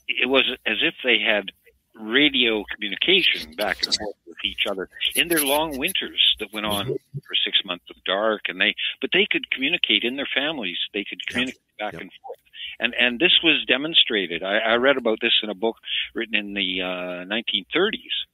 it was as if they had radio communication back and forth with each other in their long winters that went on for six months of dark, and they but they could communicate in their families. They could communicate back and forth. And and this was demonstrated. I, I read about this in a book written in the uh, 1930s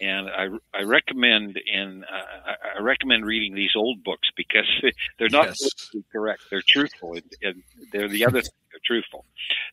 and I, I recommend in uh, I recommend reading these old books because they're not yes. correct. They're truthful, and, and, they're the other truthful.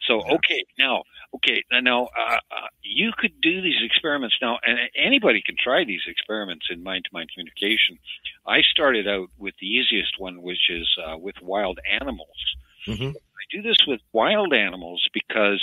So okay, now okay now uh, uh, you could do these experiments now, and anybody can try these experiments in mind-to-mind communication. I started out with the easiest one, which is uh, with wild animals. Mm-hmm. I do this with wild animals because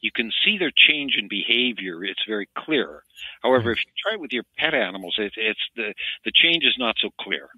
you can see their change in behavior. It's very clear. However, if you try it with your pet animals, it, it's the the change is not so clear.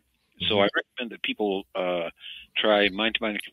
So I recommend that people uh, try mind-to-mind c-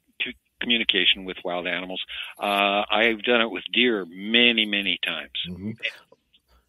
communication with wild animals. Uh, I've done it with deer many, many times. Mhm.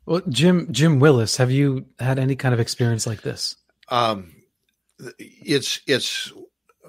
Well, Jim Jim Willis, have you had any kind of experience like this? Um, it's it's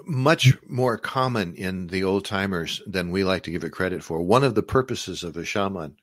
much more common in the old timers than we like to give it credit for. One of the purposes of a shaman,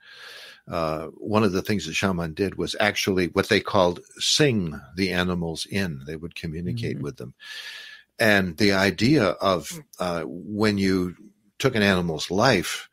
uh, one of the things the shaman did was actually what they called sing the animals in. They would communicate Mhm. with them, and the idea of uh, when you took an animal's life.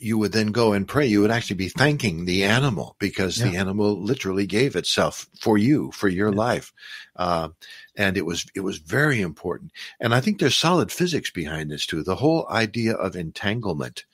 You would then go and pray. You would actually be thanking the animal because the animal literally gave itself for you, for your Yeah. life. Uh, and it was it was very important. And i think there's solid physics behind this too. The whole idea of entanglement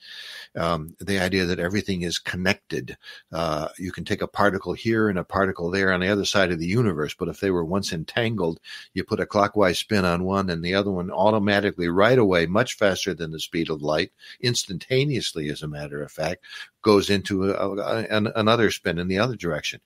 um, the idea that everything is connected uh, you can take a particle here and a particle there on the other side of the universe but if they were once entangled you put a clockwise spin on one and the other one automatically right away much faster than the speed of light instantaneously as a matter of fact goes into a, a, an, another spin in the other direction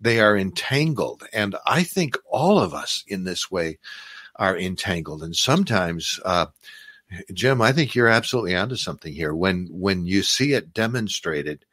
they are entangled. And I think all of us in this way are entangled. And sometimes, uh, Jim, I think you're absolutely onto something here. When when you see it demonstrated,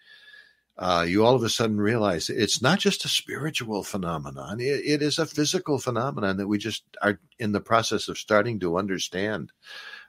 uh, you all of a sudden realize it's not just a spiritual phenomenon; it, it is a physical phenomenon that we just are in the process of starting to understand.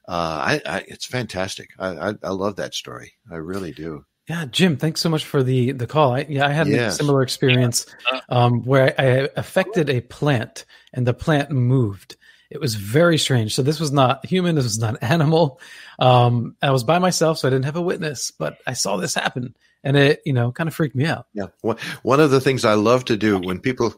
Uh, I, I, it's fantastic. I, I, I love that story. I really do. Yeah, Jim, thanks so much for the the call. I, yeah, I had a similar experience um, where I, affected a plant and the plant moved. It was very strange. So this was not human. This was not animal. Um, I was by myself, so I didn't have a witness, but I saw this happen, and it you know kind of freaked me out. Yeah. One one of the things I love to do when people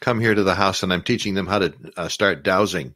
come here to the house and I'm teaching them how to uh, start dowsing,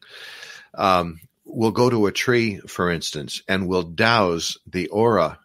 um, we'll go to a tree, for instance, and we'll dowse the aura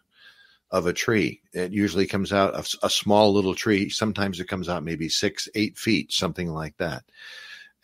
of a tree. It usually comes out a, a small little tree. Sometimes it comes out maybe six, eight feet, something like that.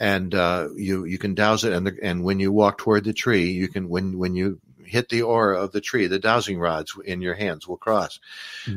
And uh, you you can dowse it, and the, and when you walk toward the tree, you can when when you hit the aura of the tree, the dowsing rods in your hands will cross.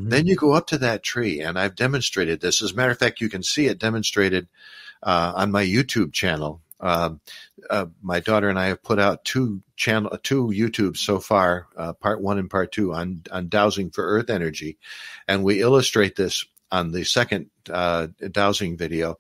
Then you go up to that tree, and I've demonstrated this. As a matter of fact, you can see it demonstrated uh, on my YouTube channel. Um, uh, my daughter and I have put out two channel, two YouTubes so far, uh, part one and part two on on dowsing for Earth energy, and we illustrate this on the second uh, dowsing video.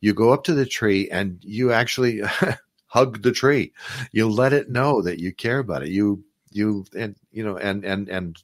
You go up to the tree and you actually hug the tree. You let it know that you care about it. You you and you know and and and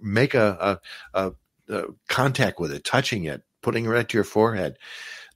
make a, a, a, a contact with it, touching it, putting it right to your forehead.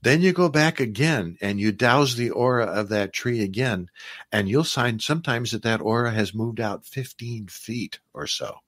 Then you go back again and you dowse the aura of that tree again, and you'll find sometimes that that aura has moved out 15 feet or so.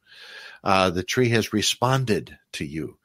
Uh, the tree has responded to you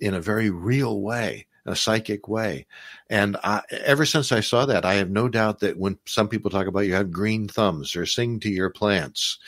in a very real way, a psychic way. And I, ever since I saw that, I have no doubt that when some people talk about you have green thumbs or sing to your plants,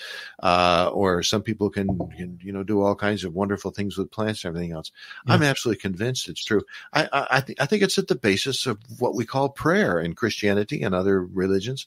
uh, or some people can, can, you know, do all kinds of wonderful things with plants and everything else. I'm absolutely convinced it's true. I, I, I, th- I think it's at the basis of what we call prayer in Christianity and other religions.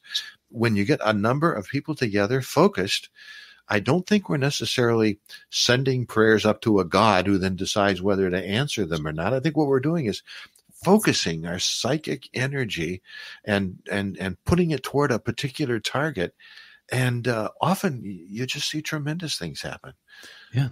When you get a number of people together focused, I don't think we're necessarily sending prayers up to a God who then decides whether to answer them or not. I think what we're doing is focusing our psychic energy and and and putting it toward a particular target. And uh, often you just see tremendous things happen. Yeah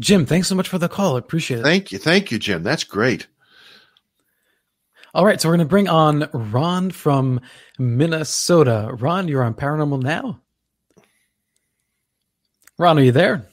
jim, thanks so much for the call. I appreciate it. Thank you, thank you, Jim. That's great. All right, so we're going to bring on Ron from Minnesota. Ron, you're on Paranormal Now. Ron, are you there?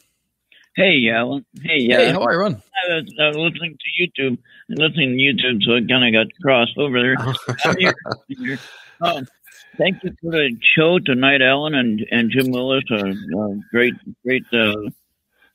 Hey, Alan. Hey, yeah. Hey, how are you, Ron? I was, I was listening to YouTube, listening to YouTube, so it kind of got crossed over there. I'm here. I'm here. Um, thank you for the show tonight, Alan and, and Jim Willis. Uh, uh, great, great, uh,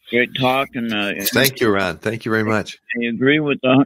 great talk, and uh, Thank you, Ron. Thank you very much. I agree with the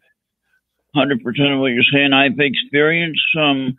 hundred percent of what you're saying. I've experienced some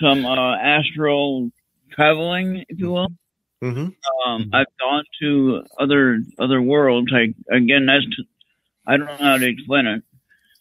some uh, astral traveling, if you will. Hmm Um, I've gone to other other worlds. I again, that's I don't know how to explain it.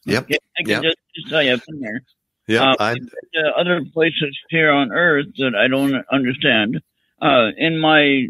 Yep. I can Yep. just, just tell you I've been there. Yeah, Um, I, Uh, other places here on Earth that I don't understand. Uh, in my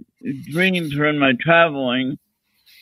dreams or in my traveling,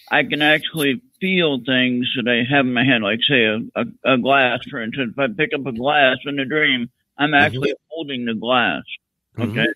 I can actually feel things that I have in my hand, like say a, a, a glass, for instance. If I pick up a glass in a dream, I'm actually holding the glass. Mhm. Okay.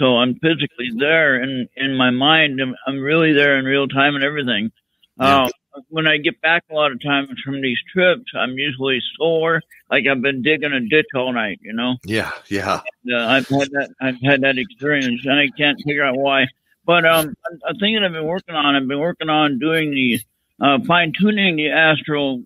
So I'm physically there and in my mind, I'm, I'm really there in real time and everything. Yeah. Um, when I get back a lot of times from these trips, I'm usually sore, like I've been digging a ditch all night, you know? Yeah, yeah. Uh, I've had that. I've had that experience, and I can't figure out why. But um, a a thing that I've been working on, I've been working on doing the uh, fine tuning the astral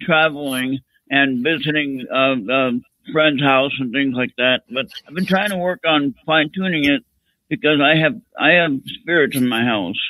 traveling and visiting uh, uh, friends' house and things like that. But I've been trying to work on fine tuning it because I have I have spirits in my house.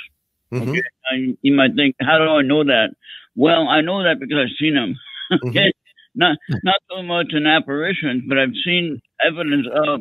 Mhm. Okay, I, you might think, how do I know that? Well, I know that because I've seen them. okay, not not so much an apparition, but I've seen evidence of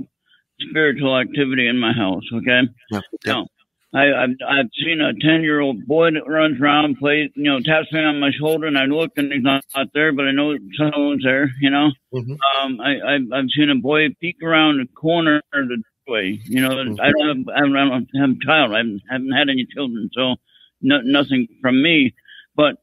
spiritual activity in my house. Okay, Yeah, yeah. now I, I've I've seen a ten year old boy that runs around, plays, you know, taps me on my shoulder, and I look and he's not, not there, but I know someone's there. You know, Mhm. um, I I've, I've seen a boy peek around the corner of the doorway. You know, I don't have I don't, I don't have a child. I haven't, haven't had any children, so no, nothing from me. But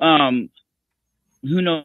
um, who knows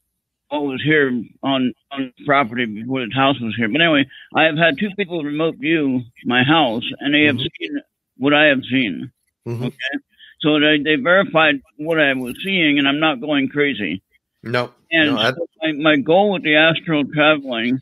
what was here on on property before the house was here? But anyway, I have had two people remote view my house, and they have Mhm. seen what I have seen. Mhm. Okay, so they they verified what I was seeing, and I'm not going crazy. No, And no, I, so my, my goal with the astral traveling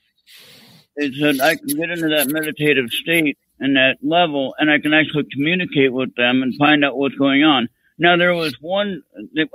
is that I can get into that meditative state and that level, and I can actually communicate with them and find out what's going on. Now, there was one,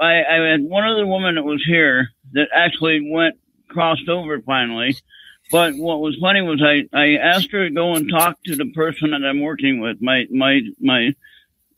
I, I had one other woman that was here that actually went, crossed over finally. But what was funny was I, I asked her to go and talk to the person that I'm working with, my, my, my,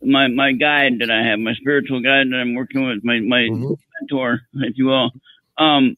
my, my guide that I have, my spiritual guide that I'm working with, my, my Mhm. mentor, if you will. Um,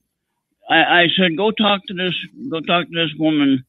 I, I said, go talk to this, go talk to this woman.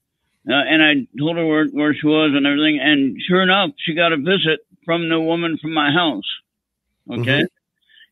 Uh, and I told her where, where she was and everything. And sure enough, she got a visit from the woman from my house. Okay.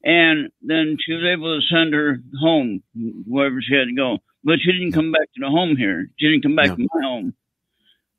And then she was able to send her home, wherever she had to go. But she didn't come back to the home here. She didn't come back to my home.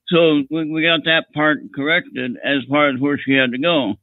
So we, we got that part corrected as far as where she had to go.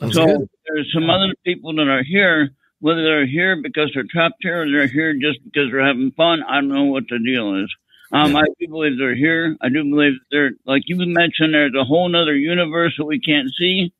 That's so good. there's some other people that are here, whether they're here because they're trapped here or they're here just because they're having fun. I don't know what the deal is. Um, Yeah. I do believe they're here. I do believe they're, like you mentioned, there's a whole other universe that we can't see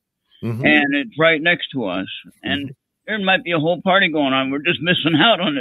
Mhm. and it's right next to us. And there might be a whole party going on. We're just missing out on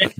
it.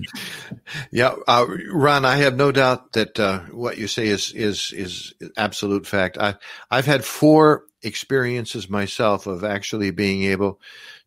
yeah, uh, Ron, I have no doubt that uh, what you say is is is absolute fact. I I've had four experiences myself of actually being able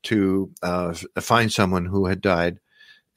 to uh, find someone who had died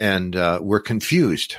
and uh, were confused.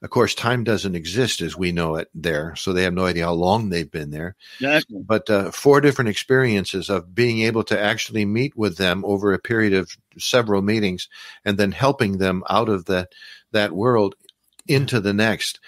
Of course, time doesn't exist as we know it there, so they have no idea how long they've been there. Exactly. But uh, four different experiences of being able to actually meet with them over a period of several meetings, and then helping them out of the that world into the next.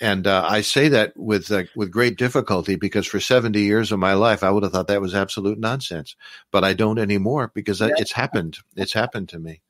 And uh, I say that with uh, with great difficulty because for seventy years of my life, I would have thought that was absolute nonsense. But I don't anymore because I, it's happened. It's happened to me.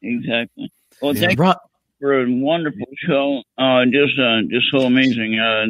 Exactly. Well, Yeah. thank Ron, for a wonderful show. Uh, just, uh, just so amazing. Uh,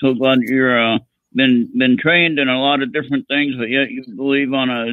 so glad you're, uh, been, been trained in a lot of different things, but yet you believe on a,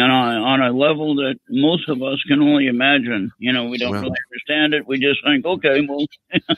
on a, on a level that most of us can only imagine. You know, we don't Well- really understand it. We just think, okay, well,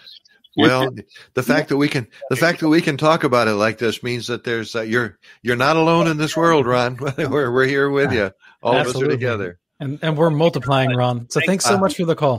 Well, the fact that we can the fact that we can talk about it like this means that there's uh, you're you're not alone in this world, Ron. we're we're here with you. All of us are together. and, and we're multiplying, Ron. So thanks so much for the call.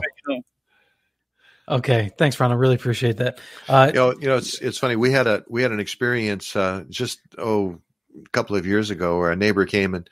Okay, thanks, Ron. I really appreciate that. Uh, You know, you know, it's it's funny. We had a we had an experience uh, just oh a couple of years ago where a neighbor came and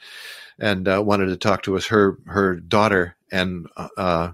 and uh, wanted to talk to us. Her her daughter and uh,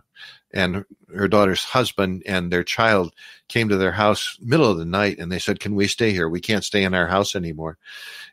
and her daughter's husband and their child came to their house middle of the night and they said, "Can we stay here? We can't stay in our house anymore."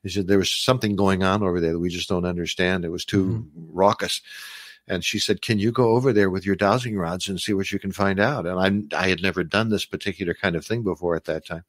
He said there was something going on over there that we just don't understand. It was too raucous. And she said, "Can you go over there with your dowsing rods and see what you can find out?" And I I had never done this particular kind of thing before at that time,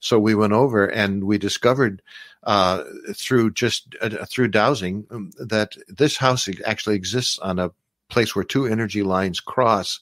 so we went over and we discovered uh, through just uh, through dowsing um, that this house actually exists on a place where two energy lines cross.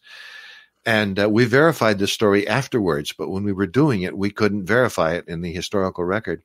And uh, we verified the story afterwards, but when we were doing it, we couldn't verify it in the historical record.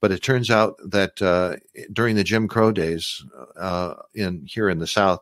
But it turns out that uh, during the Jim Crow days uh, in here in the South,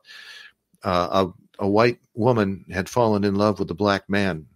uh, a, a white woman had fallen in love with a black man,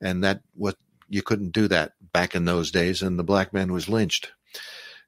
and that what you couldn't do that back in those days, and the black man was lynched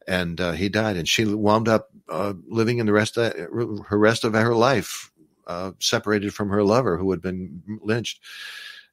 and uh, he died. And she wound up uh, living in the rest of her rest of her life uh, separated from her lover who had been lynched.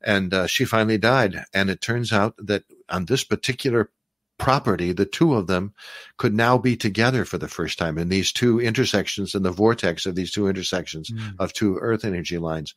And uh, she finally died. And it turns out that on this particular property, the two of them could now be together for the first time in these two intersections in the vortex of these two intersections mm. of two earth energy lines.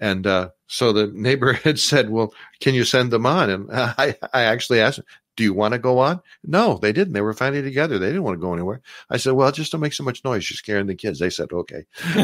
And uh, so the neighbor had said, "Well, can you send them on?" And I, I actually asked, do you want to go on? No, they didn't. They were finally together. They didn't want to go anywhere. I said, well, just don't make so much noise. You're scaring the kids. They said, okay.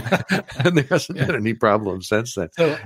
and there hasn't been any problems since then. So,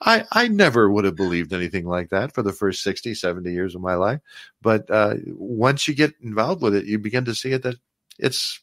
I, I never would have believed anything like that for the first 60, 70 years of my life. But uh, once you get involved with it, you begin to see it that it's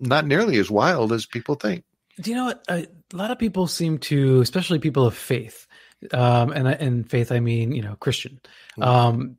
not nearly as wild as people think. Do you know what? A lot of people seem to, especially people of faith, um, and and faith, I mean, you know, Christian. Mm-hmm. Um,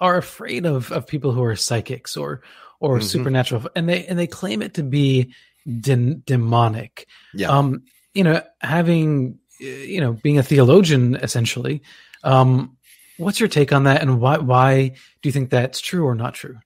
are afraid of of people who are psychics or or mm-hmm. supernatural, and they and they claim it to be de- demonic. Yeah. Um, you know, having you know, being a theologian essentially. Um, what's your take on that, and why why do you think that's true or not true?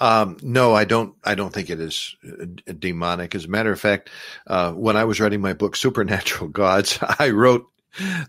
Um, no, I don't. I don't think it is uh, demonic. As a matter of fact, uh, when I was writing my book Supernatural Gods, I wrote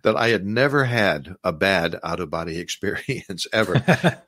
that I had never had a bad out of body experience ever.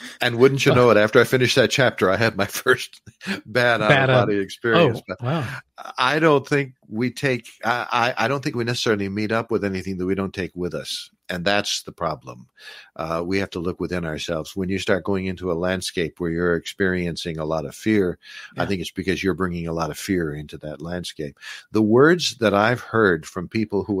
and wouldn't you know it, after I finished that chapter, I had my first bad uh, out of body experience. Oh, wow. I don't think we take, I, I don't think we necessarily meet up with anything that we don't take with us. And that's the problem. Uh, we have to look within ourselves. When you start going into a landscape where you're experiencing a lot of fear, yeah. I think it's because you're bringing a lot of fear into that landscape. The words that I've heard from people who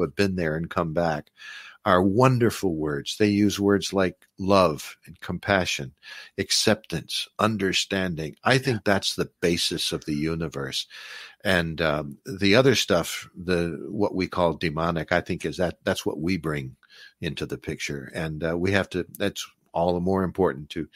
have been there and come back are wonderful words. They use words like love and compassion, acceptance, understanding. I think that's the basis of the universe. And um, the other stuff, the what we call demonic, I think is that that's what we bring into the picture. And uh, we have to, that's all the more important to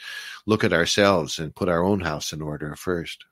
look at ourselves and put our own house in order first.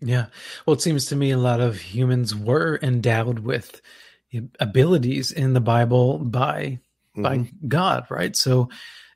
Yeah. Well, it seems to me a lot of humans were endowed with abilities in the Bible by mm-hmm. by God, right? So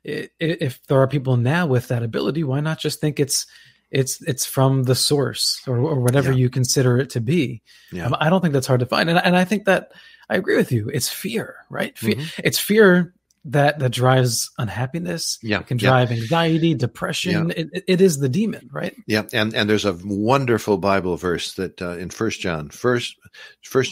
if there are people now with that ability, why not just think it's it's it's from the source or, or whatever yeah. you consider it to be? Yeah. Um, I don't think that's hard to find, and, and I think that I agree with you. It's fear, right? Fe- mm-hmm. It's fear that that drives unhappiness. Yeah, it can drive yeah. anxiety, depression. Yeah. It, it is the demon, right? Yeah, and and there's a wonderful Bible verse that uh, in First John, first First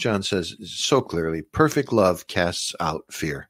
John says so clearly, "Perfect love casts out fear."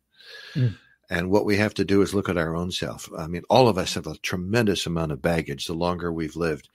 Mm. And what we have to do is look at our own self. I mean, all of us have a tremendous amount of baggage the longer we've lived,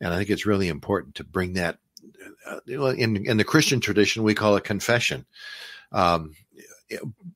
and I think it's really important to bring that uh, in in the Christian tradition, we call it confession. Um,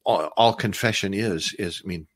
all, all, confession is is I mean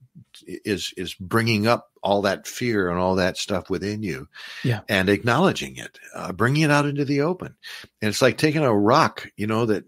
is is bringing up all that fear and all that stuff within you, yeah, and acknowledging it, uh, bringing it out into the open. And it's like taking a rock, you know, that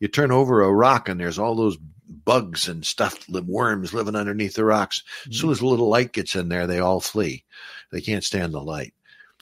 you turn over a rock and there's all those bugs and stuff, worms living underneath the rocks. Mm-hmm. As soon as a little light gets in there, they all flee. They can't stand the light.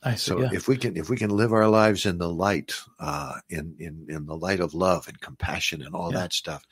I see, so yeah. if we can if we can live our lives in the light, uh, in in in the light of love and compassion and all yeah. that stuff,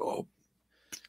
oh,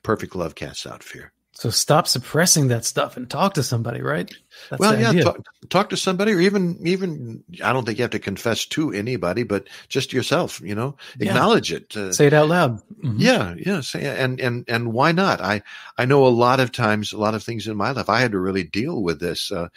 perfect love casts out fear. So stop suppressing that stuff and talk to somebody, right? That's well, yeah, talk, talk, to somebody, or even even I don't think you have to confess to anybody, but just yourself. You know, yeah. acknowledge it. Uh, say it out loud. Mm-hmm. Yeah, yeah. Say and and and why not? I I know a lot of times, a lot of things in my life, I had to really deal with this. Uh,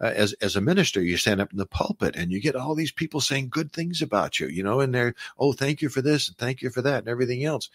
uh, as as a minister, you stand up in the pulpit and you get all these people saying good things about you. You know, and they're oh, thank you for this and thank you for that and everything else.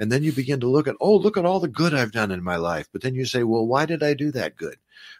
And then you begin to look at, oh, look at all the good I've done in my life. But then you say, well, why did I do that good?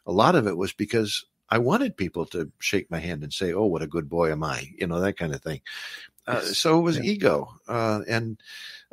A lot of it was because I wanted people to shake my hand and say, oh, what a good boy am I? You know, that kind of thing. Uh, so it was yeah. ego, uh, and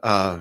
uh,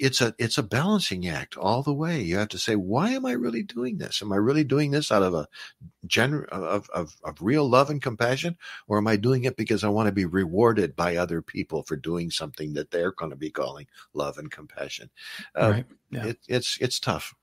it's a it's a balancing act all the way. You have to say, why am I really doing this? Am I really doing this out of a gener of, of, of real love and compassion, or am I doing it because I want to be rewarded by other people for doing something that they're going to be calling love and compassion? Uh, right. Yeah. It, it's it's tough.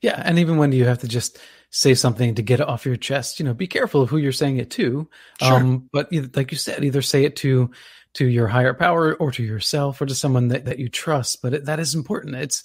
Yeah, and even when you have to just say something to get it off your chest, you know, be careful of who you're saying it to. Sure. Um, but like you said, either say it to to your higher power or to yourself or to someone that, that you trust but it, that is important it's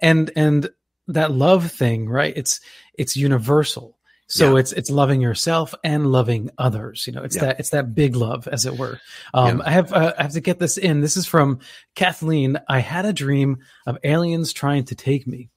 and and that love thing right it's it's universal so yeah. it's it's loving yourself and loving others you know it's yeah. that it's that big love as it were um, yeah. i have uh, i have to get this in this is from kathleen i had a dream of aliens trying to take me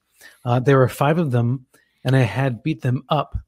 uh, there were five of them and i had beat them up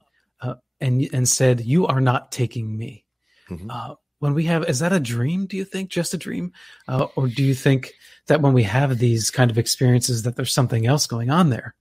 uh, and and said you are not taking me mm-hmm. Uh, when we have is that a dream do you think? Just a dream? Uh, or do you think that when we have these kind of experiences that there's something else going on there?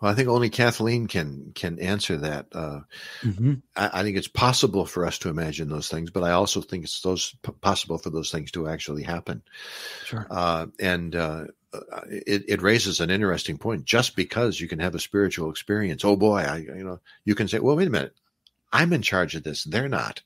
Well i think only kathleen can can answer that uh, mm-hmm. I, I, think it's possible for us to imagine those things but i also think it's those p- possible for those things to actually happen. Sure. Uh, and uh, it, it raises an interesting point. Just because you can have a spiritual experience oh boy i you know you can say well wait a minute I'm in charge of this. They're not.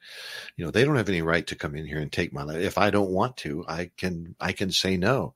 You know, they don't have any right to come in here and take my life. If I don't want to, I can I can say no.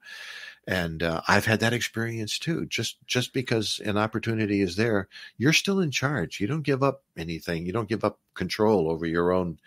And uh, I've had that experience too. Just just because an opportunity is there, you're still in charge. You don't give up anything. You don't give up control over your own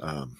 um,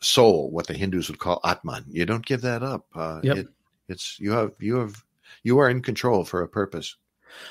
soul, what the Hindus would call Atman. You don't give that up. Uh, yep. It, it's you have you have you are in control for a purpose.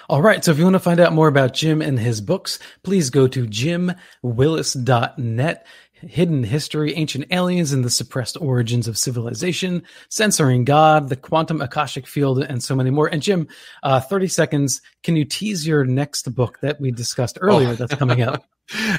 All right. So if you want to find out more about Jim and his books, please go to jimwillis.net. Hidden History, Ancient Aliens and the Suppressed Origins of Civilization, Censoring God, The Quantum Akashic Field, and so many more. And Jim, uh, 30 seconds. Can you tease your next book that we discussed earlier oh. that's coming out?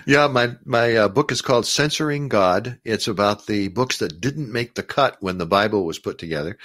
yeah, my my uh, book is called Censoring God. It's about the books that didn't make the cut when the Bible was put together,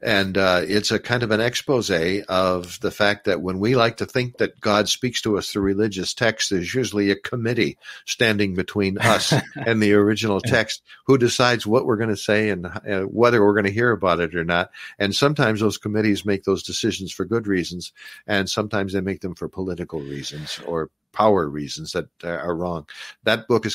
and uh, it's a kind of an expose of the fact that when we like to think that God speaks to us through religious texts, there's usually a committee standing between us and the original text who decides what we're going to say and uh, whether we're going to hear about it or not. And sometimes those committees make those decisions for good reasons, and sometimes they make them for political reasons or power reasons that uh, are wrong. That book is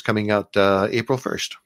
coming out uh, April 1st.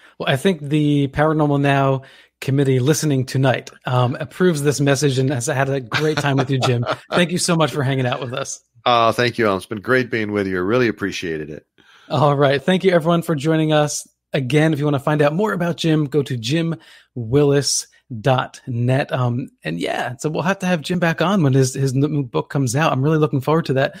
Well, I think the Paranormal Now committee listening tonight um, approves this message and has had a great time with you, Jim. thank you so much for hanging out with us. Uh, thank you, Alan. It's been great being with you. I really appreciated it. All right. Thank you, everyone, for joining us. Again, if you want to find out more about Jim, go to Jim Willis dot net. Um and yeah so we'll have to have jim back on when his his new book comes out. I'm really looking forward to that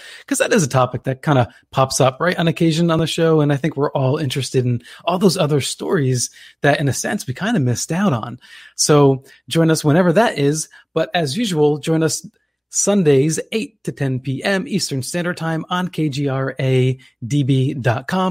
because that is a topic that kind of pops up right on occasion on the show. And i think we're all interested in all those other stories that in a sense we kind of missed out on. So join us whenever that is. But as usual join us Sundays, 8 to 10 p.m. Eastern Standard Time on KGRADB.com,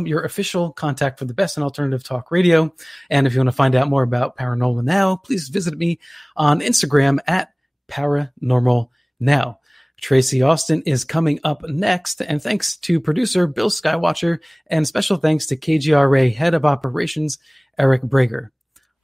your official contact for the best in alternative talk radio. And if you want to find out more about Paranormal Now, please visit me on Instagram at Paranormal Now. Tracy Austin is coming up next. And thanks to producer Bill Skywatcher, and special thanks to KGRA Head of Operations, Eric Brager.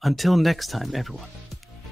Until next time, everyone,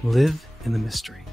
live in the mystery.